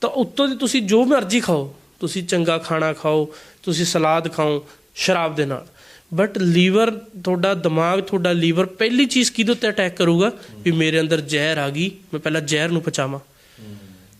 ਤਾਂ ਉੱਤੋਂ ਦੀ ਤੁਸੀਂ ਜੋ ਮਰਜ਼ੀ ਖਾਓ। ਤੁਸੀਂ ਚੰਗਾ ਖਾਣਾ ਖਾਓ, ਤੁਸੀਂ ਸਲਾਦ ਖਾਓ, ਸ਼ਰਾਬ ਦੇ ਨਾਲ। ਬਟ ਲੀਵਰ ਤੁਹਾਡਾ ਦਿਮਾਗ, ਤੁਹਾਡਾ ਲੀਵਰ ਪਹਿਲੀ ਚੀਜ਼ ਕਿਹਦੇ ਉੱਤੇ ਅਟੈਕ ਕਰੂਗਾ? ਵੀ ਮੇਰੇ ਅੰਦਰ ਜ਼ਹਿਰ ਆ ਗਈ, ਮੈਂ ਪਹਿਲਾਂ ਜ਼ਹਿਰ ਨੂੰ ਪਚਾਵਾਂ।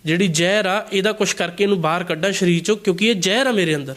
ਜਿਹੜੀ ਜ਼ਹਿਰ ਆ, ਇਹਦਾ ਕੁਝ ਕਰਕੇ ਇਹਨੂੰ ਬਾਹਰ ਕੱਢਾਂ ਸਰੀਰ ਚੋਂ, ਕਿਉਂਕਿ ਇਹ ਜ਼ਹਿਰ ਆ ਮੇਰੇ ਅੰਦਰ।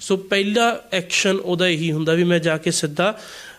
ਸੋ ਪਹਿਲਾ ਐਕਸ਼ਨ ਉਹਦਾ ਇਹੀ ਹੁੰਦਾ ਵੀ ਮੈਂ ਜਾ ਕੇ ਸਿੱਧਾ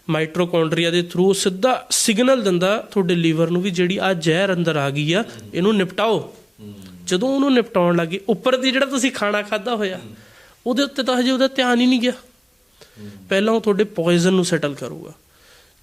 ਮਾਈਟੋਕੌਂਡਰੀਆ ਦੇ ਥਰੂ ਸਿੱਧਾ ਸਿਗਨਲ ਦਿੰਦਾ ਤੁਹਾਡੇ ਲੀਵਰ ਨੂੰ ਵੀ ਜਿਹੜੀ ਆ ਜ਼ਹਿਰ ਅੰਦਰ ਆ ਗਈ ਆ, ਇਹਨੂੰ ਨਿਪਟਾਓ। ਜਦੋਂ ਉਹਨੂੰ ਨਿਪਟਾਉਣ ਲੱਗੇ, ਉੱਪਰ ਦੀ ਜਿਹੜਾ ਤੁਸੀਂ ਖਾਣਾ ਖਾਦਾ ਹੋਇਆ, ਉਹਦੇ ਉੱਤੇ ਤਾਂ ਹਜੇ ਉਹਦਾ ਧਿਆਨ ਹੀ ਨਹੀਂ ਗਿਆ। ਪਹਿਲਾਂ ਉਹ ਤੁਹਾਡੇ ਪੋਇਜ਼ਨ ਨੂੰ ਸੈਟਲ ਕਰੂਗਾ।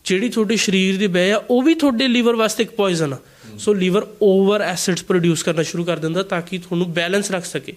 ਜਿਹੜੀ ਤੁਹਾਡੇ ਸਰੀਰ ਦੀ ਬਹਿ ਆ, ਉਹ ਵੀ ਤੁਹਾਡੇ ਲੀਵਰ ਵਾਸਤੇ ਇੱਕ ਪੋਇਜ਼ਨ ਆ। So liver over acids produce ਕਰਨਾ ਸ਼ੁਰੂ ਕਰ ਦਿੰਦਾ ਤਾਂ ਕਿ ਤੁਹਾਨੂੰ ਬੈਲੈਂਸ ਰੱਖ ਸਕੇ।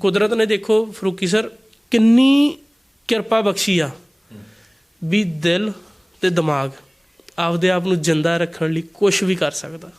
ਕੁਦਰਤ ਨੇ ਦੇਖੋ, ਫਰੂਕੀ ਸਰ ਕਿੰਨੀ ਕਿਰਪਾ ਬਖਸ਼ੀ ਆ ਵੀ ਦਿਲ ਤੇ ਦਿਮਾਗ ਆਪਦੇ ਆਪ ਨੂੰ ਜਿੰਦਾ ਰੱਖਣ ਲਈ ਕੁਝ ਵੀ ਕਰ ਸਕਦਾ।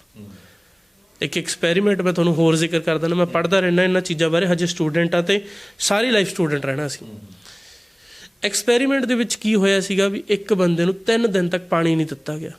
ਇੱਕ ਐਕਸਪੈਰੀਮੈਂਟ ਮੈਂ ਤੁਹਾਨੂੰ ਹੋਰ ਜ਼ਿਕਰ ਕਰ ਦਿੰਦਾ, ਮੈਂ ਪੜ੍ਹਦਾ ਰਹਿਣਾ ਇਹਨਾਂ ਚੀਜ਼ਾਂ ਬਾਰੇ, ਹਜੇ ਸਟੂਡੈਂਟ ਆ ਤੇ ਸਾਰੀ ਲਾਈਫ ਸਟੂਡੈਂਟ ਰਹਿਣਾ ਸੀ। ਐਕਸਪੈਰੀਮੈਂਟ ਦੇ ਵਿੱਚ ਕੀ ਹੋਇਆ ਸੀਗਾ ਵੀ ਇੱਕ ਬੰਦੇ ਨੂੰ 3 ਦਿਨ ਤੱਕ ਪਾਣੀ ਨਹੀਂ ਦਿੱਤਾ ਗਿਆ।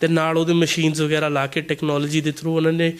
ਤੇ ਨਾਲ ਉਹਦੇ ਮਸ਼ੀਨਸ ਵਗੈਰਾ ਲਾ ਕੇ ਟੈਕਨੋਲੋਜੀ ਦੇ ਥਰੂ ਉਹਨਾਂ ਨੇ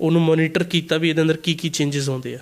ਉਹਨੂੰ ਮੋਨੀਟਰ ਕੀਤਾ ਵੀ ਇਹਦੇ ਅੰਦਰ ਕੀ ਕੀ ਚੇਂਜਸ ਆਉਂਦੇ ਆ।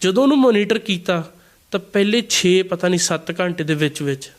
ਜਦੋਂ ਉਹਨੂੰ ਮੋਨੀਟਰ ਕੀਤਾ, ਤਾਂ ਪਹਿਲੇ 6 ਪਤਾ ਨਹੀਂ 7 ਘੰਟੇ ਦੇ ਵਿੱਚ ਵਿੱਚ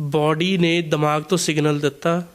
ਬਾਡੀ ਨੇ ਦਿਮਾਗ ਤੋਂ ਸਿਗਨਲ ਦਿੱਤਾ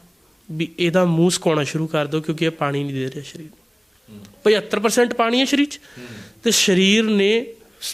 ਵੀ ਇਹਦਾ ਮੂੰਹ ਸੁਕਾਉਣਾ ਸ਼ੁਰੂ ਕਰ ਦਿਓ ਕਿਉਂਕਿ ਇਹ ਪਾਣੀ ਨਹੀਂ ਦੇ ਰਿਹਾ ਸਰੀਰ ਨੂੰ। 75% ਪਾਣੀ ਹੈ ਸਰੀਰ 'ਚ। ਤੇ ਸਰੀਰ ਨੇ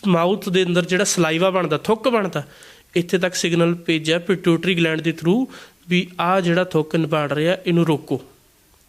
ਮਾਊਥ ਦੇ ਅੰਦਰ ਜਿਹੜਾ ਸਲਾਈਵਾ ਬਣਦਾ, ਥੁੱਕ ਬਣਦਾ, ਇੱਥੇ ਤੱਕ ਸਿਗਨਲ ਭੇਜਿਆ ਪਿਟਿਊਟਰੀ ਗਲੈਂਡ ਦੇ ਥਰੂ ਵੀ ਆ ਜਿਹੜਾ ਥੁੱਕ ਨਿਭਾੜ ਰਿਹਾ, ਇਹਨੂੰ ਰੋਕੋ।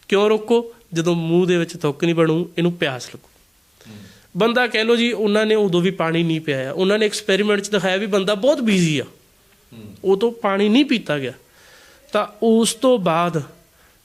ਕਿਉਂ ਰੋਕੋ? ਜਦੋਂ ਮੂੰਹ ਦੇ ਵਿੱਚ ਥੁੱਕ ਨਹੀਂ ਬਣੂ, ਇਹਨੂੰ ਪਿਆਸ ਲੱਗੂ। ਬੰਦਾ ਕਹਿ ਲੋ ਜੀ ਉਹਨਾਂ ਨੇ ਉਦੋਂ ਵੀ ਪਾਣੀ ਨਹੀਂ ਪਿਆਇਆ। ਉਹਨਾਂ ਨੇ ਐਕਸਪੈਰੀਮੈਂਟ 'ਚ ਦਿਖਾਇਆ ਵੀ ਬੰਦਾ ਬਹੁਤ ਬਿਜ਼ੀ ਆ। ਉਹ ਤੋਂ ਪਾਣੀ ਨਹੀਂ ਪੀਤਾ ਗਿਆ। ਤਾਂ ਉਸ ਤੋਂ ਬਾਅਦ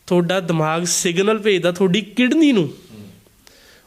ਤੁਹਾਡਾ ਦਿਮਾਗ ਸਿਗਨਲ ਭੇਜਦਾ ਤੁਹਾਡੀ ਕਿਡਨੀ ਨੂੰ।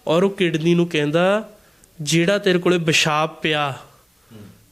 ਔਰ ਉਹ ਕਿਡਨੀ ਨੂੰ ਕਹਿੰਦਾ ਜਿਹੜਾ ਤੇਰੇ ਕੋਲੇ ਪਿਸ਼ਾਬ ਪਿਆ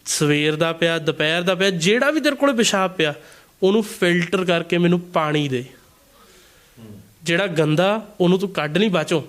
ਸਵੇਰ ਦਾ ਪਿਆ ਦੁਪਹਿਰ ਦਾ ਪਿਆ ਜਿਹੜਾ ਵੀ ਤੇਰੇ ਕੋਲੇ ਪਿਸ਼ਾਬ ਪਿਆ ਉਹਨੂੰ ਫਿਲਟਰ ਕਰਕੇ ਮੈਨੂੰ ਪਾਣੀ ਦੇ। ਜਿਹੜਾ ਗੰਦਾ ਉਹਨੂੰ ਤੂੰ ਕੱਢ ਨਹੀਂ ਬਾਚੋ।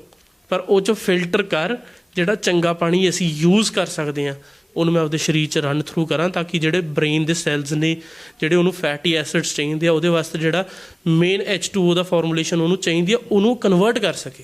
ਪਰ ਉਹ ਚੋਂ ਫਿਲਟਰ ਕਰ ਜਿਹੜਾ ਚੰਗਾ ਪਾਣੀ ਅਸੀਂ ਯੂਜ਼ ਕਰ ਸਕਦੇ ਹਾਂ ਉਹਨੂੰ ਮੈਂ ਆਪਦੇ ਸਰੀਰ 'ਚ ਰਨ ਥਰੂ ਕਰਾਂ ਤਾਂ ਕਿ ਜਿਹੜੇ ਬ੍ਰੇਨ ਦੇ ਸੈਲਸ ਨੇ ਜਿਹੜੇ ਉਹਨੂੰ ਫੈਟੀ ਐਸਿਡਸ ਚਾਹੀਦੇ ਆ ਉਹਦੇ ਵਾਸਤੇ ਜਿਹੜਾ ਮੇਨ H2O ਦਾ ਫਾਰਮੂਲੇਸ਼ਨ ਉਹਨੂੰ ਚਾਹੀਦੀ ਆ ਉਹਨੂੰ ਕਨਵਰਟ ਕਰ ਸਕੇ।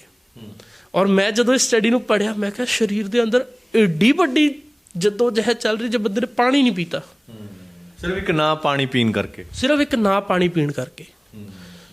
ਔਰ ਮੈਂ ਜਦੋਂ ਇਸ ਸਟੱਡੀ ਨੂੰ ਪੜਿਆ ਮੈਂ ਕਿਹਾ ਸਰੀਰ ਦੇ ਅੰਦਰ ਏਡੀ ਵੱਡੀ ਜਦੋਂ ਜਹਿ ਚੱਲ ਰਹੀ ਜੇ ਬੰਦੇ ਨੇ ਪਾਣੀ ਨਹੀਂ ਪੀਤਾ। ਸਿਰਫ ਇੱਕ ਨਾ ਪਾਣੀ ਪੀਣ ਕਰਕੇ। ਸਿਰਫ ਇੱਕ ਨਾ ਪਾਣੀ ਪੀਣ ਕਰਕੇ।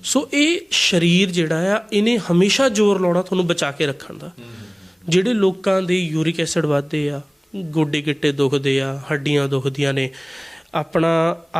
ਸੋ ਇਹ ਸਰੀਰ ਜਿਹੜਾ ਆ ਇਹਨੇ ਹਮੇਸ਼ਾ ਜ਼ੋਰ ਲਾਉਣਾ ਤੁਹਾਨੂੰ ਬਚਾ ਕੇ ਰੱਖਣ ਦਾ। ਜਿਹੜੇ ਲੋਕਾਂ ਦੇ ਯੂਰਿਕ ਐਸਿਡ ਵੱਧਦੇ ਆ, ਗੋਡੇ ਗਿੱਟੇ ਦੁਖਦੇ ਆ, ਹੱਡੀਆਂ ਦੁਖਦੀਆਂ ਨੇ, ਆਪਣਾ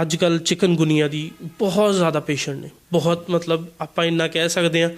ਅੱਜ ਕੱਲ ਚਿਕਨਗੁਨੀਆ ਦੀ ਬਹੁਤ ਜ਼ਿਆਦਾ ਪੇਸ਼ੈਂਟ ਨੇ। ਬਹੁਤ ਮਤਲਬ ਆਪਾਂ ਇੰਨਾ ਕਹਿ ਸਕਦੇ ਆ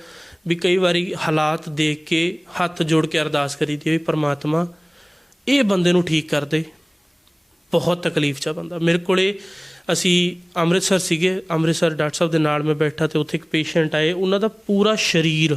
ਵੀ ਕਈ ਵਾਰੀ ਹਾਲਾਤ ਦੇਖ ਕੇ ਹੱਥ ਜੋੜ ਕੇ ਅਰਦਾਸ ਕਰੀਦੀ ਵੀ ਪਰਮਾਤਮਾ, ਇਹ ਬੰਦੇ ਨੂੰ ਠੀਕ ਕਰ ਦੇ। ਬਹੁਤ ਤਕਲੀਫ ਚ ਬੰਦਾ। ਮੇਰੇ ਕੋਲੇ ਅਸੀਂ ਅੰਮ੍ਰਿਤਸਰ ਸੀਗੇ, ਅੰਮ੍ਰਿਤਸਰ ਡਾਕਟਰ ਸਾਹਿਬ ਦੇ ਨਾਲ ਮੈਂ ਬੈਠਾ ਤੇ ਉੱਥੇ ਇੱਕ ਪੇਸ਼ੈਂਟ ਆਏ। ਉਹਨਾਂ ਦਾ ਪੂਰਾ ਸਰੀਰ,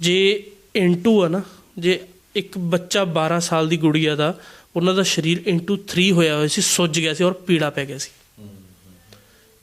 ਜੇ ਇਨਟੂ ਆ ਨਾ, ਜੇ ਇੱਕ ਬੱਚਾ 12 ਸਾਲ ਦੀ ਗੁੜੀਆ ਦਾ, ਉਹਨਾਂ ਦਾ ਸਰੀਰ ਇਨਟੂ 3 ਹੋਇਆ ਹੋਇਆ ਸੀ, ਸੁੱਜ ਗਿਆ ਸੀ ਔਰ ਪੀੜਾ ਪੈ ਗਿਆ ਸੀ।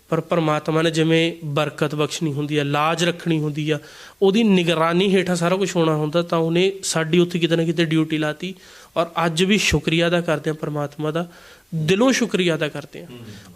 ਪਰ ਪਰਮਾਤਮਾ ਨੇ ਜਿਵੇਂ ਬਰਕਤ ਬਖਸ਼ਣੀ ਹੁੰਦੀ ਆ, ਲਾਜ ਰੱਖਣੀ ਹੁੰਦੀ ਆ, ਉਹਦੀ ਨਿਗਰਾਨੀ ਹੇਠਾਂ ਸਾਰਾ ਕੁਝ ਹੋਣਾ ਹੁੰਦਾ ਤਾਂ ਉਹਨੇ ਸਾਡੀ ਉੱਥੇ ਕਿਤੇ ਨਾ ਕਿਤੇ ਡਿਊਟੀ ਲਾਤੀ ਔਰ ਅੱਜ ਵੀ ਸ਼ੁਕਰੀਆ ਅਦਾ ਕਰਦੇ ਆ ਪਰਮਾਤਮਾ ਦਾ, ਦਿਲੋਂ ਸ਼ੁਕਰੀਆ ਅਦਾ ਕਰਦੇ ਆ।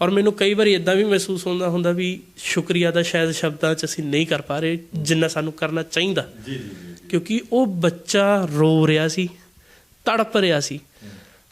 ਔਰ ਮੈਨੂੰ ਕਈ ਵਾਰੀ ਇਦਾਂ ਵੀ ਮਹਿਸੂਸ ਹੁੰਦਾ ਹੁੰਦਾ ਵੀ ਸ਼ੁਕਰੀਆ ਦਾ ਸ਼ਾਇਦ ਸ਼ਬਦਾਂ 'ਚ ਅਸੀਂ ਨਹੀਂ ਕਰ ਪਾ ਰਹੇ ਜਿੰਨਾ ਸਾਨੂੰ ਕਰਨਾ ਚਾਹੀਦਾ। ਜੀ ਜੀ। ਕਿਉਂਕਿ ਉਹ ਬੱਚਾ ਰੋ ਰਿਹਾ ਸੀ ਤੜਪ ਰਿਹਾ ਸੀ।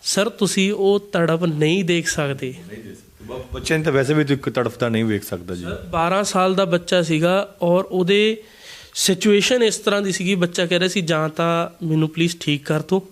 ਸਰ ਤੁਸੀਂ ਉਹ ਤੜਪ ਨਹੀਂ ਦੇਖ ਸਕਦੇ। ਬੱਚੇ ਨੇ ਤਾਂ ਵੈਸੇ ਵੀ ਇੱਕ ਤੜਫਦਾ ਨਹੀਂ ਵੇਖ ਸਕਦਾ ਜੀ। 12 ਸਾਲ ਦਾ ਬੱਚਾ ਸੀਗਾ ਔਰ ਉਹਦੇ ਸਿਚੁਏਸ਼ਨ ਇਸ ਤਰ੍ਹਾਂ ਦੀ ਸੀਗੀ ਬੱਚਾ ਕਹਿ ਰਿਹਾ ਸੀ ਜਾਂ ਤਾਂ ਮੈਨੂੰ ਪਲੀਜ਼ ਠੀਕ ਕਰ ਦੋ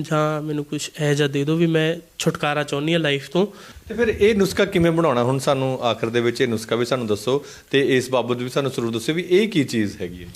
ਜਾਂ ਮੈਨੂੰ ਕੁਝ ਇਹ ਜਿਹਾ ਦੇ ਦਿਓ ਵੀ ਮੈਂ ਛੁਟਕਾਰਾ ਚਾਹੁੰਦੀ ਹਾਂ ਲਾਈਫ ਤੋਂ। ਤੇ ਫਿਰ ਇਹ ਨੁਸਖਾ ਕਿਵੇਂ ਬਣਾਉਣਾ? ਹੁਣ ਸਾਨੂੰ ਆਖਰ ਦੇ ਵਿੱਚ ਇਹ ਨੁਸਖਾ ਵੀ ਸਾਨੂੰ ਦੱਸੋ ਤੇ ਇਸ ਬਾਬਤ ਵੀ ਸਾਨੂੰ ਜ਼ਰੂਰ ਦੱਸੋ ਵੀ ਇਹ ਕੀ ਚੀਜ਼ ਹੈਗੀ ਹੈ।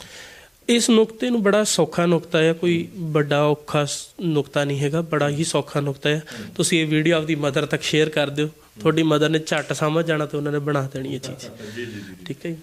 ਇਸ ਨੁਕਤੇ ਨੂੰ ਬੜਾ ਸੌਖਾ ਨੁਕਤਾ ਹੈ ਕੋਈ ਵੱਡਾ ਔਖਾ ਨੁਕਤਾ ਨਹੀਂ ਹੈਗਾ ਬੜਾ ਹੀ ਸੌਖਾ ਨੁਕਤਾ ਹੈ। ਤੁਸੀਂ ਇਹ ਵੀਡੀਓ ਆਪਦੀ ਮਦਰ ਤੱਕ ਸ਼ੇਅਰ ਕਰ ਦਿਓ। ਤੁਹਾਡੀ ਮਦਰ ਨੇ ਝੱਟ ਸਮਝ ਜਾਣਾ ਤੇ ਉਹਨਾਂ ਨੇ ਬਣਾ ਦੇਣੀ ਇਹ ਚੀਜ਼। ਜੀ ਜੀ ਠੀਕ ਹੈ ਜੀ?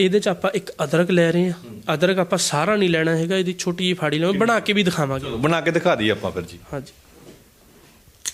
ਇਹਦੇ ਚ ਆਪਾਂ ਇੱਕ ਅਦਰਕ ਲੈ ਰਹੇ ਹਾਂ। ਅਦਰਕ ਆਪਾਂ ਸਾਰਾ ਨਹੀਂ ਲੈਣਾ ਹੈਗਾ ਇਹਦੀ ਛੋਟੀ ਜਿਹੀ ਫਾੜੀ ਲਵਾਂਗੇ ਬਣਾ ਕੇ ਵੀ ਦਿਖਾਵਾਂਗੇ। ਚਲੋ ਬਣਾ ਕੇ ਦਿਖਾ ਦਈਏ ਆਪਾਂ ਫਿਰ ਜੀ। ਹਾਂਜੀ।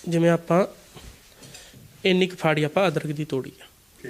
ਜਿਵੇਂ ਆਪਾਂ ਇੰਨੀ ਕੁ ਫਾੜੀ ਆਪਾਂ ਅਦਰਕ ਦੀ ਤੋੜੀ ਆ।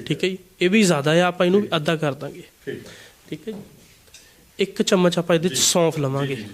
ਠੀਕ ਹੈ। ਜੀ? ਇਹ ਵੀ ਜ਼ਿਆਦਾ ਆ ਆਪਾਂ ਇਹਨੂੰ ਅੱਧਾ ਕਰ ਦਾਂਗੇ। ਠੀਕ ਹੈ ਜੀ? ਇੱਕ ਚਮਚ ਆਪਾਂ ਇਹਦੇ ਚ ਸੌਂਫ ਲਵਾਂਗੇ।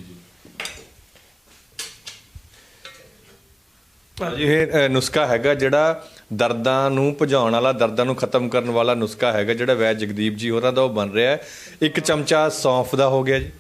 ਇਹ ਨੁਸਖਾ ਹੈਗਾ ਜਿਹੜਾ ਦਰਦਾਂ ਨੂੰ ਭਜਾਉਣ ਵਾਲਾ ਦਰਦਾਂ ਨੂੰ ਖਤਮ ਕਰਨ ਵਾਲਾ ਨੁਸਖਾ ਹੈਗਾ ਜਿਹੜਾ ਵੈਦ ਜਗਦੀਪ ਜੀ ਹੋਰਾਂ ਦਾ ਉਹ ਬਣ ਰਿਹਾ ਹੈ। ਇੱਕ ਚਮਚਾ ਸੌਂਫ ਦਾ ਹੋ ਗਿਆ ਜੀ।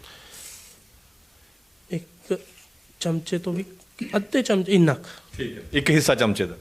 ਇੱਕ ਚਮਚੇ ਤੋਂ ਵੀ ਅੱਧੇ ਚਮਚੇ ਇੰਨਾ। ਠੀਕ ਹੈ। ਇੱਕ ਹਿੱਸਾ ਚਮਚੇ ਦਾ।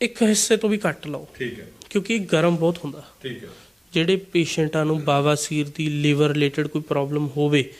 ਇੱਕ ਹਿੱਸੇ ਤੋਂ ਵੀ ਘੱਟ ਲਓ। ਠੀਕ ਹੈ। ਕਿਉਂਕਿ ਇਹ ਗਰਮ ਬਹੁਤ ਹੁੰਦਾ। ਠੀਕ ਹੈ। ਜਿਹੜੇ ਪੇਸ਼ੈਂਟਾਂ ਨੂੰ ਬਾਵਾਸੀਰ ਦੀ ਲਿਵਰ ਰਿਲੇਟਡ ਕੋਈ ਪ੍ਰੋਬਲਮ ਹੋਵੇ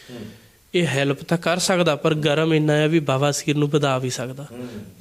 ਇਹ ਹੈਲਪ ਤਾਂ ਕਰ ਸਕਦਾ ਪਰ ਗਰਮ ਇੰਨਾ ਹੈ ਵੀ ਬਾਵਾਸੀਰ ਨੂੰ ਵਧਾ ਵੀ ਸਕਦਾ।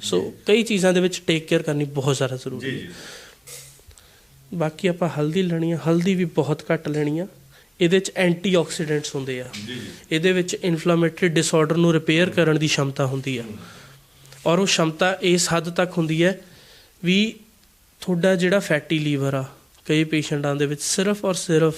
ਸੋ ਕਈ ਚੀਜ਼ਾਂ ਦੇ ਵਿੱਚ ਟੇਕ ਕੇਅਰ ਕਰਨੀ ਬਹੁਤ ਜ਼ਿਆਦਾ ਜ਼ਰੂਰੀ ਹੈ। ਜੀ। ਬਾਕੀ ਆਪਾਂ ਹਲਦੀ ਲੈਣੀ ਆ ਹਲਦੀ ਵੀ ਬਹੁਤ ਘੱਟ ਲੈਣੀ ਆ ਇਹਦੇ ਵਿੱਚ ਐਂਟੀਆਕਸੀਡੈਂਟਸ ਹੁੰਦੇ ਆ। ਇਹਦੇ ਵਿੱਚ ਇਨਫਲੇਮੇਟਰੀ ਡਿਸਆਰਡਰ ਨੂੰ ਰਿਪੇਅਰ ਕਰਨ ਦੀ ਸ਼ਮਤਾ ਹੁੰਦੀ ਆ। ਔਰ ਉਹ ਸ਼ਮਤਾ ਇਸ ਹੱਦ ਤੱਕ ਹੁੰਦੀ ਹੈ ਵੀ ਤੁਹਾਡਾ ਜਿਹੜਾ ਫੈਟੀ ਲੀਵਰ ਆ ਕਈ ਪੇਸ਼ੈਂਟਾਂ ਦੇ ਵਿੱਚ ਸਿਰਫ ਔਰ ਸਿਰਫ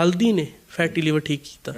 ਹਲਦੀ ਨੇ ਫੈਟੀ ਲੀਵਰ ਠੀਕ ਕੀਤਾ।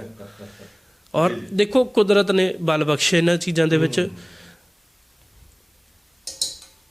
ਔਰ ਦੇਖੋ ਕੁਦਰਤ ਨੇ ਬਲ ਬਖਸ਼ੇ ਇਹਨਾਂ ਚੀਜ਼ਾਂ ਦੇ ਵਿੱਚ।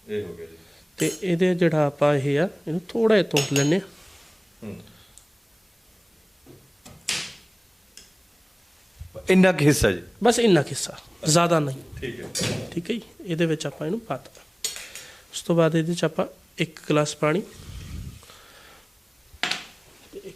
ਇਹ ਹੋ ਗਿਆ ਜੀ। ਤੇ ਇਹਦੇ ਜਿਹੜਾ ਆਪਾਂ ਇਹ ਆ ਇਹਨੂੰ ਥੋੜਾ ਜਿਹਾ ਤੋੜ ਲੈਨੇ ਆ ਹੂੰ। ਇੰਨਾ ਕੁ ਹਿੱਸਾ ਜੀ। ਬਸ ਇੰਨਾ ਕਿੱਸਾ ਜ਼ਿਆਦਾ ਨਹੀਂ। ਠੀਕ ਹੈ। ਠੀਕ ਹੈ ਜੀ? ਇਹਦੇ ਵਿੱਚ ਆਪਾਂ ਇਹਨੂੰ ਪਾਤਾ। ਉਸ ਤੋਂ ਬਾਅਦ ਇਹਦੇ ਚ ਆਪਾਂ ਇੱਕ ਗਲਾਸ ਪਾਣੀ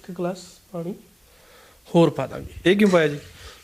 ਇੱਕ ਗਲਾਸ ਪਾਣੀ। ਹੋਰ ਪਾ ਦਾਂਗੇ। ਇਹ ਕਿਉਂ ਪਾਇਆ ਜੀ?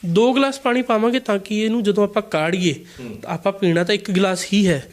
ਦੋ ਗਲਾਸ ਪਾਣੀ ਪਾਵਾਂਗੇ ਤਾਂ ਕਿ ਇਹਨੂੰ ਜਦੋਂ ਆਪਾਂ ਕਾੜੀਏ ਤਾਂ ਆਪਾਂ ਪੀਣਾ ਤਾਂ ਇੱਕ ਗਲਾਸ ਹੀ ਹੈ।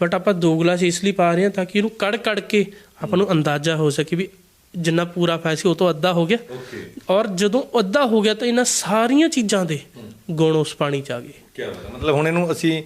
ਬਟ ਆਪਾਂ ਦੋ ਗਲਾਸ ਇਸ ਲਈ ਪਾ ਰਹੇ ਹਾਂ ਤਾਂ ਕਿ ਇਹਨੂੰ ਕੜ ਕੜ ਕੇ ਆਪਾਂ ਨੂੰ ਅੰਦਾਜ਼ਾ ਹੋ ਸਕੇ ਵੀ ਜਿੰਨਾ ਪੂਰਾ ਪਾਇਆ ਸੀ ਉਹ ਤੋਂ ਅੱਧਾ ਹੋ ਗਿਆ। ਓਕੇ ਔਰ ਜਦੋਂ ਅੱਧਾ ਹੋ ਗਿਆ ਤਾਂ ਇਹਨਾਂ ਸਾਰੀਆਂ ਚੀਜ਼ਾਂ ਦੇ ਗੁਣ ਉਸ ਪਾਣੀ ਚ ਆ ਗਏ। ਕੀ ਬਾਤ ਮਤਲਬ ਹੁਣ ਇਹਨੂੰ ਅਸੀਂ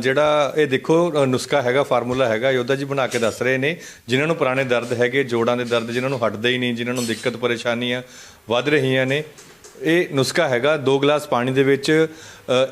ਜਿਹੜਾ ਇਹ ਦੇਖੋ ਨੁਸਖਾ ਹੈਗਾ ਫਾਰਮੂਲਾ ਹੈਗਾ ਯੋਧਾ ਜੀ ਬਣਾ ਕੇ ਦੱਸ ਰਹੇ ਨੇ ਜਿਨ੍ਹਾਂ ਨੂੰ ਪੁਰਾਣੇ ਦਰਦ ਹੈਗੇ ਜੋੜਾਂ ਦੇ ਦਰਦ ਜਿਨ੍ਹਾਂ ਨੂੰ ਹਟਦੇ ਹੀ ਨਹੀਂ ਜਿਨ੍ਹਾਂ ਨੂੰ ਦਿੱਕਤ ਪਰੇਸ਼ਾਨੀਆਂ ਵੱਧ ਰਹੀਆਂ ਨੇ ਇਹ ਨੁਸਖਾ ਹੈਗਾ। 2 ਗਲਾਸ ਪਾਣੀ ਦੇ ਵਿੱਚ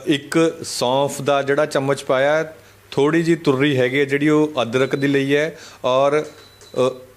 ਇੱਕ ਸੌਂਫ ਦਾ ਜਿਹੜਾ ਚਮਚ ਪਾਇਆ ਥੋੜੀ ਜੀ ਤੁਰਰੀ ਹੈਗੀ ਜਿਹੜੀ ਉਹ ਅਦਰਕ ਦੀ ਲਈ ਹੈ ਔਰ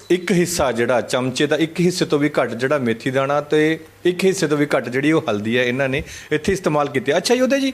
ਇੱਕ ਹਿੱਸਾ ਜਿਹੜਾ ਚਮਚੇ ਦਾ ਇੱਕ ਹਿੱਸੇ ਤੋਂ ਵੀ ਘੱਟ ਜਿਹੜਾ ਮੇਥੀ ਦਾਣਾ ਤੇ ਇੱਕ ਹਿੱਸੇ ਤੋਂ ਵੀ ਘੱਟ ਜਿਹੜੀ ਉਹ ਹਲਦੀ ਹੈ, ਇਹਨਾਂ ਨੇ ਇੱਥੇ ਇਸਤੇਮਾਲ ਕੀਤੀ। ਅੱਛਾ ਯੋਧਾ ਜੀ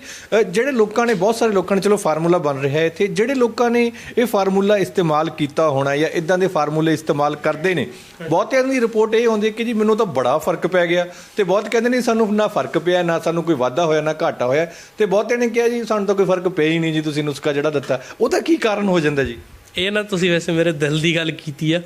ਜਿਹੜੇ ਲੋਕਾਂ ਨੇ, ਬਹੁਤ ਸਾਰੇ ਲੋਕਾਂ ਨੇ, ਚਲੋ ਫਾਰਮੂਲਾ ਬਣ ਰਿਹਾ ਹੈ ਇੱਥੇ, ਜਿਹੜੇ ਲੋਕਾਂ ਨੇ ਇਹ ਫਾਰਮੂਲਾ ਇਸਤੇਮਾਲ ਕੀਤਾ ਹੋਣਾ ਜਾਂ ਇਦਾਂ ਦੇ ਫਾਰਮੂਲੇ ਇਸਤੇਮਾਲ ਕਰਦੇ ਨੇ, ਬਹੁਤਿਆਂ ਦੀ ਰਿਪੋਰਟ ਇਹ ਆਉਂਦੀ ਹੈ ਕਿ ਜੀ ਮੈਨੂੰ ਤਾਂ ਬੜਾ ਫ਼ਰਕ ਪੈ ਗਿਆ ਤੇ ਬਹੁਤ ਕਹਿੰਦੇ ਨੇ ਸਾਨੂੰ ਨਾ ਫ਼ਰਕ ਪਿਆ, ਨਾ ਸਾਨੂੰ ਕੋਈ ਵਾਧਾ ਹੋਇਆ, ਨਾ ਘਾਟਾ ਹੋਇਆ ਤੇ ਬਹੁਤਿਆਂ ਨੇ ਕਿਹਾ ਜੀ ਸਾਨੂੰ ਤਾਂ ਕੋਈ ਫ਼ਰਕ ਪਿਆ ਹੀ ਨਹੀਂ ਜੀ, ਤੁਸੀਂ ਨੁਸਖਾ ਜਿਹੜਾ ਦਿੱਤਾ, ਉਹਦਾ ਕੀ ਕਾਰਨ ਹੋ ਜਾਂਦਾ ਜੀ? ਇਹ ਨਾ ਤੁਸੀਂ ਵੈਸੇ ਮੇਰੇ ਦਿਲ ਦੀ ਗੱਲ ਕੀਤੀ ਆ।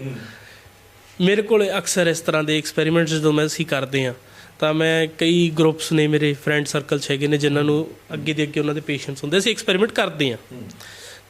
ਮੇਰੇ ਕੋਲ ਅਕਸਰ ਇਸ ਤਰ੍ਹਾਂ ਦੇ ਐਕਸਪੈਰੀਮੈਂਟਸ ਜਦੋਂ ਮੈਂ ਅਸੀਂ ਕਰਦੇ ਆ ਤਾਂ ਮੈਂ ਕਈ ਗਰੁੱਪਸ ਨੇ ਮੇਰੇ ਫਰੈਂਡ ਸਰਕਲ 'ਚ ਹੈਗੇ ਨੇ ਜਿਨ੍ਹਾਂ ਨੂੰ ਅੱਗੇ ਦੇ ਅੱਗੇ ਉਹਨਾਂ ਦੇ ਪੇਸ਼ੈਂਟਸ ਹੁੰਦੇ ਅਸੀਂ ਐਕਸਪੈਰੀਮੈਂਟ ਕਰਦੇ ਆ।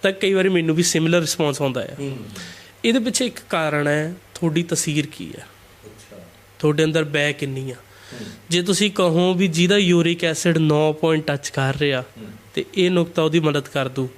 ਤਾਂ ਕਈ ਵਾਰੀ ਮੈਨੂੰ ਵੀ ਸਿਮਿਲਰ ਰਿਸਪੌਂਸ ਆਉਂਦਾ ਹੈ। ਇਹਦੇ ਪਿੱਛੇ ਇੱਕ ਕਾਰਨ ਹੈ ਤੁਹਾਡੀ ਤਸਵੀਰ ਕੀ ਹੈ ਤੁਹਾਡੇ ਅੰਦਰ ਬੈ ਕਿੰਨੀ ਆ? ਜੇ ਤੁਸੀਂ ਕਹੋ ਵੀ ਜਿਹਦਾ ਯੂਰਿਕ ਐਸਿਡ 9 ਪੁਆਇੰਟ ਟੱਚ ਕਰ ਰਿਹਾ ਤੇ ਇਹ ਨੁਕਤਾ ਉਹਦੀ ਮਦਦ ਕਰ ਦੂ।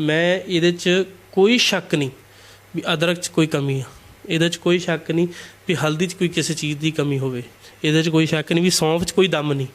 ਮੈਂ ਇਹਦੇ 'ਚ ਕੋਈ ਸ਼ੱਕ ਨਹੀਂ ਵੀ ਅਦਰਕ 'ਚ ਕੋਈ ਕਮੀ ਆ। ਇਹਦੇ 'ਚ ਕੋਈ ਸ਼ੱਕ ਨਹੀਂ ਵੀ ਹਲਦੀ 'ਚ ਕੋਈ ਕਿਸੇ ਚੀਜ਼ ਦੀ ਕਮੀ ਹੋਵੇ। ਇਹਦੇ 'ਚ ਕੋਈ ਸ਼ੱਕ ਨਹੀਂ ਵੀ ਸੌਂਫ 'ਚ ਕੋਈ ਦਮ ਨਹੀਂ।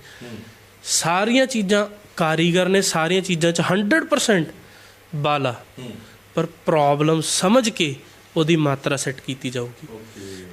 ਸਾਰੀਆਂ ਚੀਜ਼ਾਂ ਕਾਰੀਗਰ ਨੇ ਸਾਰੀਆਂ ਚੀਜ਼ਾਂ 'ਚ 100% ਬਾਲਾ। ਪਰ ਪ੍ਰੋਬਲਮ ਸਮਝ ਕੇ ਉਹਦੀ ਮਾਤਰਾ ਸੈੱਟ ਕੀਤੀ ਜਾਊਗੀ।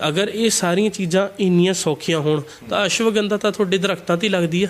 ਅਗਰ ਇਹ ਸਾਰੀਆਂ ਚੀਜ਼ਾਂ ਇੰਨੀਆਂ ਸੌਖੀਆਂ ਹੋਣ ਤਾਂ ਅਸ਼ਵਗੰਧਾ ਤਾਂ ਤੁਹਾਡੇ ਦਰਖਤਾਂ ਤੇ ਹੀ ਲੱਗਦੀ ਆ।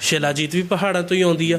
ਸ਼ਿਲਾਜੀਤ ਵੀ ਪਹਾੜਾਂ ਤੋਂ ਹੀ ਆਉਂਦੀ ਆ।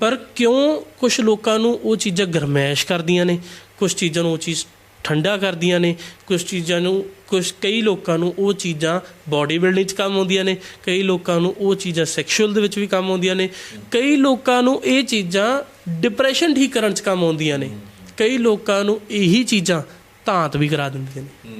ਪਰ ਕਿਉਂ ਕੁਝ ਲੋਕਾਂ ਨੂੰ ਉਹ ਚੀਜ਼ਾਂ ਗਰਮੈਸ਼ ਕਰਦੀਆਂ ਨੇ? ਕੁਝ ਚੀਜ਼ਾਂ ਨੂੰ ਉਹ ਚੀਜ਼ ਠੰਡਾ ਕਰਦੀਆਂ ਨੇ। ਕੁਝ ਚੀਜ਼ਾਂ ਨੂੰ ਕੁਝ ਕਈ ਲੋਕਾਂ ਨੂੰ ਉਹ ਚੀਜ਼ਾਂ ਬਾਡੀ ਬਿਲਡਿੰਗ 'ਚ ਕੰਮ ਆਉਂਦੀਆਂ ਨੇ। ਕਈ ਲੋਕਾਂ ਨੂੰ ਉਹ ਚੀਜ਼ਾਂ ਸੈਕਸ਼ੂਅਲ ਦੇ ਵਿੱਚ ਵੀ ਕੰਮ ਆਉਂਦੀਆਂ ਨੇ। ਕਈ ਲੋਕਾਂ ਨੂੰ ਇਹ ਚੀਜ਼ਾਂ ਡਿਪਰੈਸ਼ਨ ਠੀਕ ਕਰਨ 'ਚ ਕੰਮ ਆਉਂਦੀਆਂ ਨੇ। ਕਈ ਲੋਕਾਂ ਨੂੰ ਇਹੀ ਚੀਜ਼ਾਂ ਧਾਤ ਵੀ ਕਰਾ ਦਿੰਦੀਆਂ ਨੇ।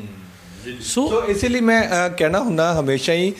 ਸੋ ਇਸੇ ਲਈ ਮੈਂ ਕਹਿਣਾ ਹੁੰਦਾ ਹਮੇਸ਼ਾ ਹੀ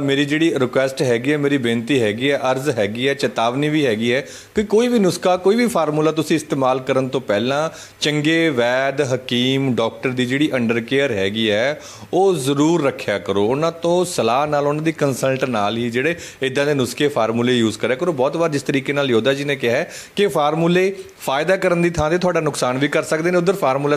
ਮੇਰੀ ਜਿਹੜੀ ਰਿਕੁਐਸਟ ਹੈਗੀ ਹੈ ਮੇਰੀ ਬੇਨਤੀ ਹੈਗੀ ਹੈ ਅਰਜ਼ ਹੈਗੀ ਹੈ ਚੇਤਾਵਨੀ ਵੀ ਹੈਗੀ ਹੈ ਕਿ ਕੋਈ ਵੀ ਨੁਸਖਾ ਕੋਈ ਵੀ ਫਾਰਮੂਲਾ ਤੁਸੀਂ ਇਸਤੇਮਾਲ ਕਰਨ ਤੋਂ ਪਹਿਲਾਂ ਚੰਗੇ ਵੈਦ ਹਕੀਮ ਡਾਕਟਰ ਦੀ ਜਿਹੜੀ ਅੰਡਰ ਕੇਅਰ ਹੈਗੀ ਹੈ ਉਹ ਜ਼ਰੂਰ ਰੱਖਿਆ ਕਰੋ। ਉਹਨਾਂ ਤੋਂ ਸਲਾਹ ਨਾਲ ਉਹਨਾਂ ਦੀ ਕੰਸਲਟ ਨਾਲ ਹੀ ਜਿਹੜੇ ਇਦਾਂ ਦੇ ਨੁਸਖੇ ਫਾਰਮੂਲੇ ਯੂਜ਼ ਕਰਿਆ ਕਰੋ। ਬਹੁਤ ਵਾਰ ਜਿਸ ਤਰੀਕੇ ਨਾਲ ਯੋਧਾ ਜੀ ਨੇ ਕਿਹਾ ਹੈ ਕਿ ਫਾਰਮੂਲੇ ਫਾਇਦਾ ਕਰਨ ਦੀ ਥਾਂ ਤੇ ਤੁਹਾਡਾ ਨੁਕਸਾਨ ਵੀ ਕਰ ਸਕਦੇ ਨੇ। ਉਧਰ ਫਾਰਮੂਲਾ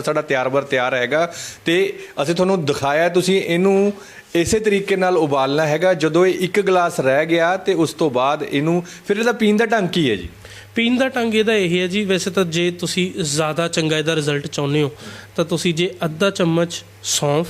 ਸਾਡਾ ਤਿਆਰ ਬਰ ਤਿਆਰ ਹੈਗਾ ਤੇ ਅਸੀਂ ਤੁਹਾਨੂੰ ਦਿਖਾਇਆ ਤੁਸੀਂ ਇਹਨੂੰ ਇਸੇ ਤਰੀਕੇ ਨਾਲ ਉਬਾਲਣਾ ਹੈਗਾ। ਜਦੋਂ ਇਹ ਇੱਕ ਗਲਾਸ ਰਹਿ ਗਿਆ ਤੇ ਉਸ ਤੋਂ ਬਾਅਦ ਇਹਨੂੰ ਫਿਰ ਇਹਦਾ ਪੀਣ ਦਾ ਢੰਗ ਕੀ ਹੈ ਜੀ? ਪੀਣ ਦਾ ਢੰਗ ਇਹਦਾ ਇਹ ਹੈ ਜੀ। ਵੈਸੇ ਤਾਂ ਜੇ ਤੁਸੀਂ ਜ਼ਿਆਦਾ ਚੰਗਾ ਇਹਦਾ ਰਿਜ਼ਲਟ ਚਾਹੁੰਦੇ ਹੋ ਤਾਂ ਤੁਸੀਂ ਜੇ ਅੱਧਾ ਚਮਚ ਸੌਂਫ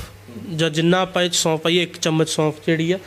ਜਾਂ ਜਿੰਨਾ ਆਪਾਂ ਇਹ 'ਚ ਸੌਂਫ ਪਾਈਏ ਇੱਕ ਚਮਚ ਸੌਂਫ ਜਿਹੜੀ ਆ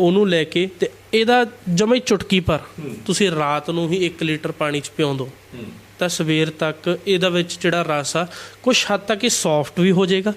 ਉਹਨੂੰ ਲੈ ਕੇ ਤੇ ਇਹਦਾ ਜਮੇ ਚੁਟਕੀ ਪਰ ਤੁਸੀਂ ਰਾਤ ਨੂੰ ਹੀ 1 ਲੀਟਰ ਪਾਣੀ 'ਚ ਪਿਉਂ ਦਿਓ ਤਾਂ ਸਵੇਰ ਤੱਕ ਇਹਦਾ ਵਿੱਚ ਜਿਹੜਾ ਰਸ ਆ ਕੁਝ ਹੱਦ ਤੱਕ ਇਹ ਸੌਫਟ ਵੀ ਹੋ ਜਾਏਗਾ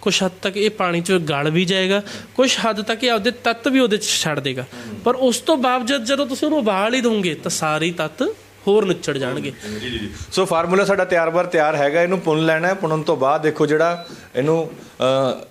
ਕੁਝ ਹੱਦ ਤੱਕ ਇਹ ਪਾਣੀ 'ਚ ਗਲ ਵੀ ਜਾਏਗਾ ਕੁਝ ਹੱਦ ਤੱਕ ਇਹ ਆਪਦੇ ਤੱਤ ਵੀ ਉਹਦੇ 'ਚ ਛੱਡ ਦੇਗਾ। ਪਰ ਉਸ ਤੋਂ ਬਾਵਜੂਦ ਜਦੋਂ ਤੁਸੀਂ ਉਹਨੂੰ ਉਬਾਲ ਹੀ ਦੋਗੇ, ਤਾਂ ਸਾਰੀ ਤੱਤ ਹੋਰ ਨੱਚੜ ਜਾਣਗੇ। ਜੀ ਜੀ ਸੋ ਫਾਰਮੂਲਾ ਸਾਡਾ ਤਿਆਰ ਬਰ ਤਿਆਰ ਹੈਗਾ, ਇਹਨੂੰ ਪੁਣ ਲੈਣਾ ਹੈ ਪੁੰਨਣ ਤੋਂ ਬਾਅਦ ਦੇਖੋ ਜਿਹੜਾ ਇਹਨੂੰ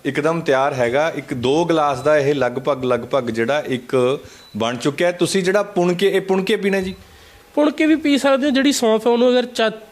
ਇੱਕਦਮ ਤਿਆਰ ਹੈਗਾ, ਇੱਕ 2 ਗਲਾਸ ਦਾ ਇਹ ਲਗਭਗ ਲਗਭਗ ਜਿਹੜਾ ਇੱਕ ਬਣ ਚੁੱਕਿਆ। ਤੁਸੀਂ ਜਿਹੜਾ ਪੁਣ ਕੇ, ਇਹ ਪੁਣ ਕੇ ਪੀਣਾ ਜੀ? ਪੁਣ ਕੇ ਵੀ ਪੀ ਸਕਦੇ ਹੋ ਜਿਹੜੀ ਸੌਂਫ ਹੈ ਉਹਨੂੰ ਅਗਰ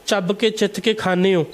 ਚੱਬ ਕੇ ਚਿੱਥ ਕੇ ਖਾਣੇ ਹੋ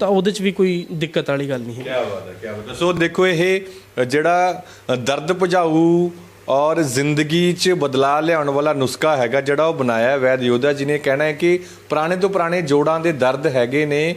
ਤਾਂ ਉਹਦੇ 'ਚ ਵੀ ਕੋਈ ਦਿੱਕਤ ਵਾਲੀ ਗੱਲ ਨਹੀਂ ਹੈ। ਕੀ ਬਾਤ ਹੈ ਕੀ ਬਾਤ ਹੈ। ਸੋ ਦੇਖੋ ਇਹ ਜਿਹੜਾ ਦਰਦ ਭਜਾਊ ਔਰ ਜ਼ਿੰਦਗੀ 'ਚ ਬਦਲਾਅ ਲਿਆਉਣ ਵਾਲਾ ਨੁਸਖਾ ਹੈਗਾ ਜਿਹੜਾ ਉਹ ਬਣਾਇਆ ਵੈਦ ਯੋਧਾ ਜੀ ਨੇ ਕਹਿਣਾ ਹੈ ਕਿ ਪੁਰਾਣੇ ਤੋਂ ਪੁਰਾਣੇ ਜੋੜਾਂ ਦੇ ਦਰਦ ਹੈਗੇ ਨੇ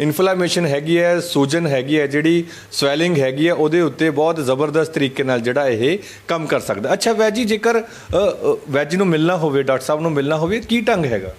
ਇਨਫਲੇਮੇਸ਼ਨ ਹੈਗੀ ਹੈ ਸੂਜਨ ਹੈਗੀ ਹੈ ਜਿਹੜੀ ਸਵੈਲਿੰਗ ਹੈਗੀ ਹੈ ਉਹਦੇ ਉੱਤੇ ਬਹੁਤ ਜ਼ਬਰਦਸਤ ਤਰੀਕੇ ਨਾਲ ਜਿਹੜਾ ਇਹ ਕੰਮ ਕਰ ਸਕਦਾ। ਅੱਛਾ ਵੈਦ ਜੀ ਜੇਕਰ ਅ, ਅ, ਵੈਦ ਜੀ ਨੂੰ ਮਿਲਣਾ ਹੋਵੇ ਡਾਕਟਰ ਸਾਹਿਬ ਨੂੰ ਮਿਲਣਾ ਹੋਵੇ ਕੀ ਢੰਗ ਹੈਗਾ?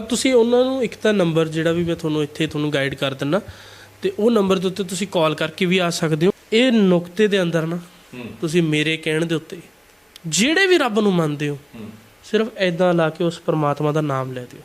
ਤੁਸੀਂ ਉਹਨਾਂ ਨੂੰ ਇੱਕ ਤਾਂ ਨੰਬਰ ਜਿਹੜਾ ਵੀ ਮੈਂ ਤੁਹਾਨੂੰ ਇੱਥੇ ਤੁਹਾਨੂੰ ਗਾਈਡ ਕਰ ਦਿੰਨਾ ਤੇ ਉਹ ਨੰਬਰ ਦੇ ਉੱਤੇ ਤੁਸੀਂ ਕਾਲ ਕਰਕੇ ਵੀ ਆ ਸਕਦੇ ਹੋ। ਇਹ ਨੁਕਤੇ ਦੇ ਅੰਦਰ ਨਾ ਤੁਸੀਂ ਮੇਰੇ ਕਹਿਣ ਦੇ ਉੱਤੇ ਜਿਹੜੇ ਵੀ ਰੱਬ ਨੂੰ ਮੰਨਦੇ ਹੋ ਸਿਰਫ ਐਦਾਂ ਲਾ ਕੇ ਉਸ ਪਰਮਾਤਮਾ ਦਾ ਨਾਮ ਲੈ ਦਿਓ।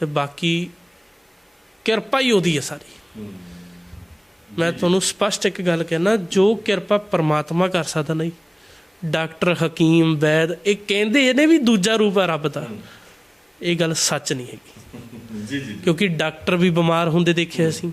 ਤੇ ਬਾਕੀ ਕਿਰਪਾ ਹੀ ਉਹਦੀ ਹੈ ਸਾਰੀ। ਮੈਂ ਤੁਹਾਨੂੰ ਸਪਸ਼ਟ ਇੱਕ ਗੱਲ ਕਹਿਣਾ ਜੋ ਕਿਰਪਾ ਪਰਮਾਤਮਾ ਕਰ ਸਕਦਾ ਨਹੀਂ ਡਾਕਟਰ ਹਕੀਮ ਵੈਦ ਇਹ ਕਹਿੰਦੇ ਇਹਨੇ ਵੀ ਦੂਜਾ ਰੂਪ ਹੈ ਰੱਬ ਦਾ। ਇਹ ਗੱਲ ਸੱਚ ਨਹੀਂ ਹੈਗੀ। ਜੀ ਜੀ। ਕਿਉਂਕਿ ਡਾਕਟਰ ਵੀ ਬਿਮਾਰ ਹੁੰਦੇ ਦੇਖੇ ਅਸੀਂ।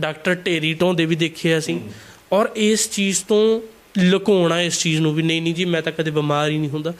ਡਾਕਟਰ ਢੇਰੀ ਢੋਂਦੇ ਵੀ ਦੇਖੇ ਅਸੀਂ। ਔਰ ਇਸ ਚੀਜ਼ ਤੋਂ ਲੁਕਾਉਣਾ ਇਸ ਚੀਜ਼ ਨੂੰ ਵੀ ਨਹੀਂ ਨਹੀਂ ਜੀ ਮੈਂ ਤਾਂ ਕਦੇ ਬਿਮਾਰ ਹੀ ਨਹੀਂ ਹੁੰਦਾ।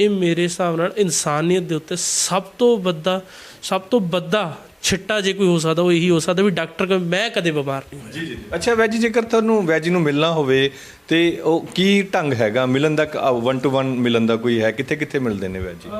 ਇਹ ਮੇਰੇ ਹਿਸਾਬ ਨਾਲ ਇਨਸਾਨੀਅਤ ਦੇ ਉੱਤੇ ਸਭ ਤੋਂ ਵੱਡਾ ਸਭ ਤੋਂ ਵੱਡਾ ਛਿੱਟਾ ਜੇ ਕੋਈ ਹੋ ਸਕਦਾ ਉਹ ਇਹੀ ਹੋ ਸਕਦਾ ਵੀ ਡਾਕਟਰ ਮੈਂ ਕਦੇ ਬਿਮਾਰ ਨਹੀਂ ਹੋਇਆ। ਜੀ ਜੀ। ਅੱਛਾ ਵੈਜੀ ਜੇਕਰ ਤੁਹਾਨੂੰ ਵੈਜੀ ਨੂੰ ਮਿਲਣਾ ਹੋਵੇ ਤੇ ਉਹ ਕੀ ਢੰਗ ਹੈਗਾ? ਮਿਲਣ ਦਾ 1 ਟੂ 1 ਮਿਲਣ ਦਾ ਕੋਈ ਹੈ? ਕਿੱਥੇ ਕਿੱਥੇ ਮਿਲਦੇ ਨੇ ਵੈਜੀ?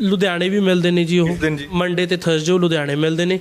ਲੁਧਿਆਣੇ ਵੀ ਮਿਲਦੇ ਨੇ ਜੀ ਉਹ? ਮੰਡੇ ਤੇ ਥਰਸਡੇ ਲੁਧਿਆਣੇ ਮਿਲਦੇ ਨੇ।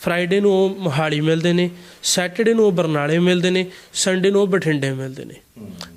ਫਰਾਈਡੇ ਨੂੰ ਉਹ ਮੋਹਾਲੀ ਮਿਲਦੇ ਨੇ। ਸੈਟਰਡੇ ਨੂੰ ਉਹ ਬਰਨਾਲੇ ਮਿਲਦੇ ਨੇ ਸੰਡੇ ਨੂੰ ਉਹ ਬਠਿੰਡੇ ਮਿਲਦੇ ਨੇ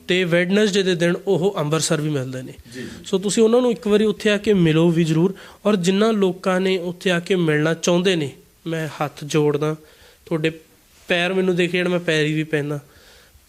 ਤੇ ਵੈਡਨਸਡੇ ਦੇ ਦਿਨ ਉਹ ਅੰਮ੍ਰਿਤਸਰ ਵੀ ਮਿਲਦੇ ਨੇ। ਸੋ ਤੁਸੀਂ ਉਹਨਾਂ ਨੂੰ ਇੱਕ ਵਾਰੀ ਉੱਥੇ ਆ ਕੇ ਮਿਲੋ ਵੀ ਜ਼ਰੂਰ ਔਰ ਜਿਨ੍ਹਾਂ ਲੋਕਾਂ ਨੇ ਉੱਥੇ ਆ ਕੇ ਮਿਲਣਾ ਚਾਹੁੰਦੇ ਨੇ ਮੈਂ ਹੱਥ ਜੋੜਦਾ ਤੁਹਾਡੇ ਪੈਰ ਮੈਨੂੰ ਦੇਖੇ ਜਿਹੜਾ ਮੈਂ ਪੈਰੀ ਵੀ ਪੈਂਦਾ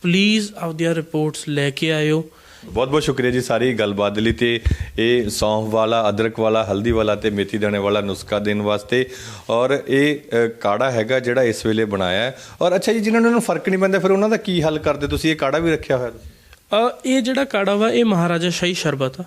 ਪਲੀਜ਼ ਆਪਦੀਆਂ ਰਿਪੋਰਟਸ ਲੈ ਕੇ ਆਇਓ। ਬਹੁਤ ਬਹੁਤ ਸ਼ੁਕਰੀਆ ਜੀ ਸਾਰੀ ਗੱਲਬਾਤ ਦੇ ਲਈ ਤੇ ਇਹ ਸੌਂਫ ਵਾਲਾ ਅਦਰਕ ਵਾਲਾ ਹਲਦੀ ਵਾਲਾ ਤੇ ਮੇਥੀ ਦਾਣੇ ਵਾਲਾ ਨੁਸਖਾ ਦੇਣ ਵਾਸਤੇ ਔਰ ਇਹ ਕਾੜਾ ਹੈਗਾ ਜਿਹੜਾ ਇਸ ਵੇਲੇ ਬਣਾਇਆ ਹੈ। ਔਰ ਅੱਛਾ ਜੀ ਜਿਨ੍ਹਾਂ ਨੂੰ ਫ਼ਰਕ ਨਹੀਂ ਪੈਂਦਾ ਫਿਰ ਉਹਨਾਂ ਦਾ ਕੀ ਹੱਲ ਕਰਦੇ ਤੁਸੀਂ? ਇਹ ਕਾੜਾ ਵੀ ਰੱਖਿਆ ਹੋਇਆ ਇਹ ਜਿਹੜਾ ਕਾੜਾ ਵਾ ਇਹ ਮਹਾਰਾਜਾ ਸ਼ਾਹੀ ਸ਼ਰਬਤ ਆ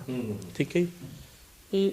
ਠੀਕ ਹੈ ਜੀ। ਇਹ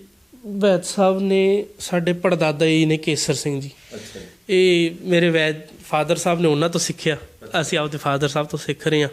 ਵੈਦ ਸਾਹਿਬ ਨੇ ਸਾਡੇ ਪੜਦਾਦਾ ਜੀ ਨੇ ਕੇਸਰ ਸਿੰਘ ਜੀ। ਅੱਛਾ ਇਹ ਮੇਰੇ ਵੈਦ ਫਾਦਰ ਸਾਹਿਬ ਨੇ ਉਹਨਾਂ ਤੋਂ ਸਿੱਖਿਆ। ਅਸੀਂ ਆਪਦੇ ਫਾਦਰ ਸਾਹਿਬ ਤੋਂ ਸਿੱਖ ਰਹੇ ਹਾਂ।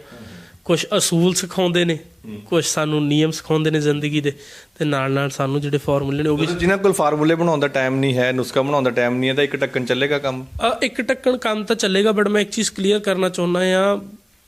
ਕੁਝ ਅਸੂਲ ਸਿਖਾਉਂਦੇ ਨੇ। ਕੁਝ ਸਾਨੂੰ ਨਿਯਮ ਸਿਖਾਉਂਦੇ ਨੇ ਜ਼ਿੰਦਗੀ ਦੇ ਤੇ ਨਾਲ ਨਾਲ ਸਾਨੂੰ ਜਿਹੜੇ ਫਾਰਮੂਲੇ ਨੇ ਉਹ ਵੀ ਜਿਨ੍ਹਾਂ ਕੋਲ ਫਾਰਮੂਲੇ ਬਣਾਉਣ ਦਾ ਟਾਈਮ ਨਹੀਂ ਹੈ ਨੁਸਖਾ ਬਣਾਉਣ ਦਾ ਟਾਈਮ ਨਹੀਂ ਹੈ ਤਾਂ ਇੱਕ ਟੱਕਣ ਚੱਲੇਗਾ ਕੰਮ? ਇੱਕ ਟੱਕਣ ਕੰਮ ਤਾਂ ਚੱਲੇਗਾ ਬਟ ਮੈਂ ਇੱਕ ਚੀਜ਼ ਕਲੀਅਰ ਕਰਨਾ ਚਾਹੁੰਦਾ ਆ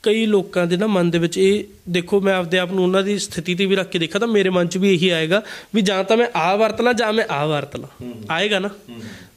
ਕਈ ਲੋਕਾਂ ਦੇ ਨਾ ਮਨ ਦੇ ਵਿੱਚ ਇਹ ਦੇਖੋ ਮੈਂ ਆਪਦੇ ਆਪ ਨੂੰ ਉਹਨਾਂ ਦੀ ਸਥਿਤੀ ਤੇ ਵੀ ਰੱਖ ਕੇ ਦੇਖਾ ਤਾਂ ਮੇਰੇ ਮਨ 'ਚ ਵੀ ਇਹੀ ਆਏਗਾ ਵੀ ਜਾਂ ਤਾਂ ਮੈਂ ਆ ਵਰਤ ਲਾਂ ਜਾਂ ਮੈਂ ਆ ਵਰਤ ਲਾਂ। ਆਏਗਾ ਨਾ?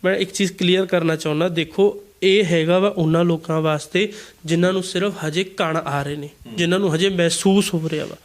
ਮੈਂ ਇੱਕ ਚੀਜ਼ ਕਲੀਅਰ ਕਰਨਾ ਚਾਹੁੰਦਾ ਦੇਖੋ ਇਹ ਹੈਗਾ ਵਾ ਉਹਨਾਂ ਲੋਕਾਂ ਵਾਸਤੇ ਜਿਨ੍ਹਾਂ ਨੂੰ ਸਿਰਫ ਹਜੇ ਕਣ ਆ ਰਹੇ ਨੇ ਜਿਨ੍ਹਾਂ ਨੂੰ ਹਜੇ ਮਹਿਸੂਸ ਹੋ ਰਿਹਾ ਵਾ।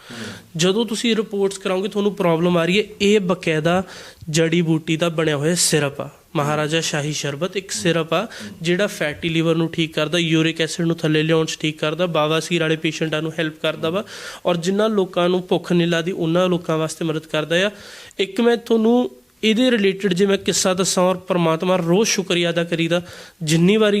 ਜਦੋਂ ਤੁਸੀਂ ਰਿਪੋਰਟਸ ਕਰਾਓਗੇ ਤੁਹਾਨੂੰ ਪ੍ਰੋਬਲਮ ਆ ਰਹੀ ਹੈ ਇਹ ਬਕਾਇਦਾ ਜੜੀ ਬੂਟੀ ਦਾ ਬਣਿਆ ਹੋਇਆ ਸਿਰਪ ਆ। ਮਹਾਰਾਜਾ ਸ਼ਾਹੀ ਸ਼ਰਬਤ ਇੱਕ ਸਿਰਪ ਆ ਜਿਹੜਾ ਫੈਟੀ ਲੀਵਰ ਨੂੰ ਠੀਕ ਕਰਦਾ ਯੂਰਿਕ ਐਸਿਡ ਨੂੰ ਥੱਲੇ ਲਿਆਉਣ 'ਚ ਠੀਕ ਕਰਦਾ ਬਾਵਾਸੀਰ ਵਾਲੇ ਪੇਸ਼ੈਂਟਾਂ ਨੂੰ ਹੈਲਪ ਕਰਦਾ ਵਾ ਔਰ ਜਿਨ੍ਹਾਂ ਲੋਕਾਂ ਨੂੰ ਭੁੱਖ ਨਹੀਂ ਲੱਗਦੀ ਉਹਨਾਂ ਲੋਕਾਂ ਵਾਸਤੇ ਮਦਦ ਕਰਦਾ ਆ। ਇੱਕ ਮੈਂ ਤੁਹਾਨੂੰ ਇਹਦੇ ਰਿਲੇਟਡ ਜੇ ਮੈਂ ਕਿੱਸਾ ਦੱਸਾਂ ਔਰ ਪਰਮਾਤਮਾ ਰੋਜ਼ ਸ਼ੁਕਰੀਆ ਅਦਾ ਕਰੀਦਾ, ਜਿੰਨੀ ਵਾਰੀ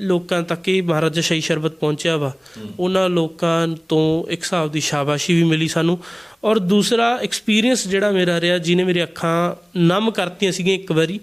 ਲੋਕਾਂ ਤੱਕ ਇਹ ਮਹਾਰਾਜਾ ਸ਼ਾਹੀ ਸ਼ਰਬਤ ਪਹੁੰਚਿਆ ਵਾ, ਉਹਨਾਂ ਲੋਕਾਂ ਤੋਂ ਇੱਕ ਹਿਸਾਬ ਦੀ ਸ਼ਾਬਾਸ਼ੀ ਵੀ ਮਿਲੀ ਸਾਨੂੰ। ਔਰ ਦੂਸਰਾ ਐਕਸਪੀਰੀਅੰਸ ਜਿਹੜਾ ਮੇਰਾ ਰਿਹਾ, ਜਿਹਨੇ ਮੇਰੀ ਅੱਖਾਂ ਨਮ ਕਰਤੀਆਂ ਸੀਗੀਆਂ ਇੱਕ ਵਾਰੀ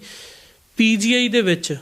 ਪੀਜੀਆਈ ਦੇ ਵਿੱਚ,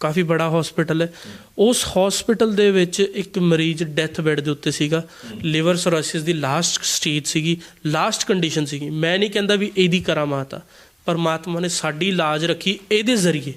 ਕਾਫੀ ਬੜਾ ਹਸਪੀਟਲ ਹੈ। ਉਸ ਹਸਪੀਟਲ ਦੇ ਵਿੱਚ ਇੱਕ ਮਰੀਜ਼ ਡੈਥ ਬੈੱਡ ਦੇ ਉੱਤੇ ਸੀਗਾ। ਲਿਵਰ ਸਰੋਸਿਸ ਦੀ ਲਾਸਟ ਸਟੇਜ ਸੀਗੀ ਲਾਸਟ ਕੰਡੀਸ਼ਨ ਸੀਗੀ। ਮੈਂ ਨਹੀਂ ਕਹਿੰਦਾ ਵੀ ਇਹਦੀ ਕਰਾਮਾਤ ਆ। ਪਰਮਾਤਮਾ ਨੇ ਸਾਡੀ ਲਾਜ ਰੱਖੀ ਇਹਦੇ ਜ਼ਰੀਏ।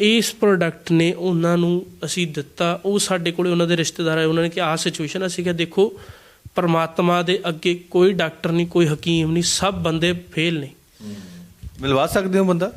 ਇਸ ਪ੍ਰੋਡਕਟ ਨੇ ਉਹਨਾਂ ਨੂੰ ਅਸੀਂ ਦਿੱਤਾ। ਉਹ ਸਾਡੇ ਕੋਲੇ ਉਹਨਾਂ ਦੇ ਰਿਸ਼ਤੇਦਾਰ ਆਏ ਉਹਨਾਂ ਨੇ ਕਿਹਾ ਆਹ ਸਿਚੁਏਸ਼ਨ ਅਸੀਂ ਕਿਹਾ ਦੇਖੋ ਪਰਮਾਤਮਾ ਦੇ ਅੱਗੇ ਕੋਈ ਡਾਕਟਰ ਨਹੀਂ ਕੋਈ ਹਕੀਮ ਨਹੀਂ ਸਭ ਬੰਦੇ ਫੇਲ ਨੇ। ਮਿਲਵਾ ਸਕਦੇ ਹੋ ਬੰਦਾ?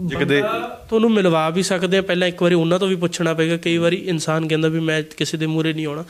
ਜੇ ਕਦੇ ਤੁਹਾਨੂੰ ਮਿਲਵਾ ਵੀ ਸਕਦੇ ਆ। ਪਹਿਲਾਂ ਇੱਕ ਵਾਰੀ ਉਹਨਾਂ ਤੋਂ ਵੀ ਪੁੱਛਣਾ ਪਏਗਾ। ਕਈ ਵਾਰੀ ਇਨਸਾਨ ਕਹਿੰਦਾ ਵੀ ਮੈਂ ਕਿਸੇ ਦੇ ਮੂਹਰੇ ਨਹੀਂ ਆਉਣਾ।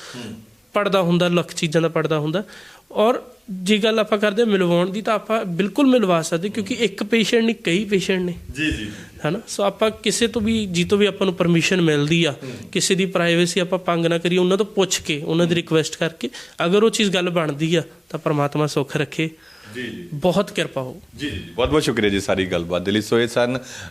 ਪੜਦਾ ਹੁੰਦਾ ਲੱਖ ਚੀਜ਼ਾਂ ਦਾ ਪੜਦਾ ਹੁੰਦਾ। ਔਰ ਜੇ ਗੱਲ ਆਪਾਂ ਕਰਦੇ ਮਿਲਵਾਉਣ ਦੀ ਤਾਂ ਆਪਾਂ ਬਿਲਕੁਲ ਮਿਲਵਾ ਸਕਦੇ ਕਿਉਂਕਿ ਇੱਕ ਪੇਸ਼ੈਂਟ ਨਹੀਂ ਕਈ ਪੇਸ਼ੈਂਟ ਨੇ। ਜੀ ਜੀ। ਹਨਾ? ਸੋ ਆਪਾਂ ਕਿਸੇ ਤੋਂ ਵੀ ਜੀ ਤੋਂ ਵੀ ਆਪਾਂ ਨੂੰ ਪਰਮਿਸ਼ਨ ਮਿਲਦੀ ਆ ਕਿਸੇ ਦੀ ਪ੍ਰਾਈਵੇਸੀ ਆਪਾਂ ਪੰਗ ਨਾ ਕਰੀਏ ਉਹਨਾਂ ਤੋਂ ਪੁੱਛ ਕੇ ਉਹਨਾਂ ਦੀ ਰਿਕੁਐਸਟ ਕਰਕੇ। ਅਗਰ ਉਹ ਚੀਜ਼ ਗੱਲ ਬਣਦੀ ਆ ਤਾਂ ਪਰਮਾਤਮਾ ਸੁੱਖ ਰੱਖੇ। ਜੀ ਜੀ। ਬਹੁਤ ਕਿਰਪਾ ਹੋ ਜੀ ਜੀ। ਬਹੁਤ ਬਹੁਤ ਸ਼ੁਕਰੀਆ ਜੀ ਸਾਰੀ ਗੱਲਬਾਤ ਦੇ ਲਈ। ਸੋ ਇਹ ਸਨ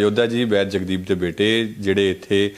ਯੋਧਾ ਜੀ ਵੈਦ ਜਗਦੀਪ ਦੇ ਬੇਟੇ ਜਿਹੜੇ ਇੱਥੇ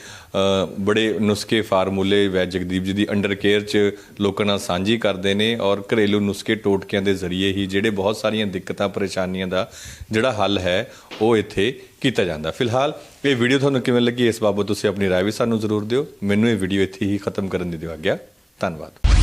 ਬੜੇ ਨੁਸਖੇ ਫਾਰਮੂਲੇ ਵੈ ਜਗਦੀਪ ਜੀ ਦੀ ਅੰਡਰ ਕੇਅਰ ਚ ਲੋਕਾਂ ਨਾਲ ਸਾਂਝੀ ਕਰਦੇ ਨੇ ਔਰ ਘਰੇਲੂ ਨੁਸਖੇ ਟੋਟਕਿਆਂ ਦੇ ਜ਼ਰੀਏ ਹੀ ਜਿਹੜੇ ਬਹੁਤ ਸਾਰੀਆਂ ਦਿੱਕਤਾਂ, ਪਰੇਸ਼ਾਨੀਆਂ ਦਾ ਜਿਹੜਾ ਹੱਲ ਹੈ, ਉਹ ਇੱਥੇ ਕੀਤਾ ਜਾਂਦਾ। ਫਿਲਹਾਲ ਇਹ ਵੀਡੀਓ ਤੁਹਾਨੂੰ ਕਿਵੇਂ ਲੱਗੀ, ਇਸ ਬਾਬਤ ਤੁਸੀਂ ਆਪਣੀ ਰਾਏ ਵੀ ਸਾਨੂੰ ਜ਼ਰੂਰ ਦਿਓ। ਮੈਨੂੰ ਇਹ ਵੀਡੀਓ ਇੱਥੇ ਹੀ ਖਤਮ ਕਰਨ ਦੀ ਦਿਓ ਆਗਿਆ। ਧੰਨਵਾਦ।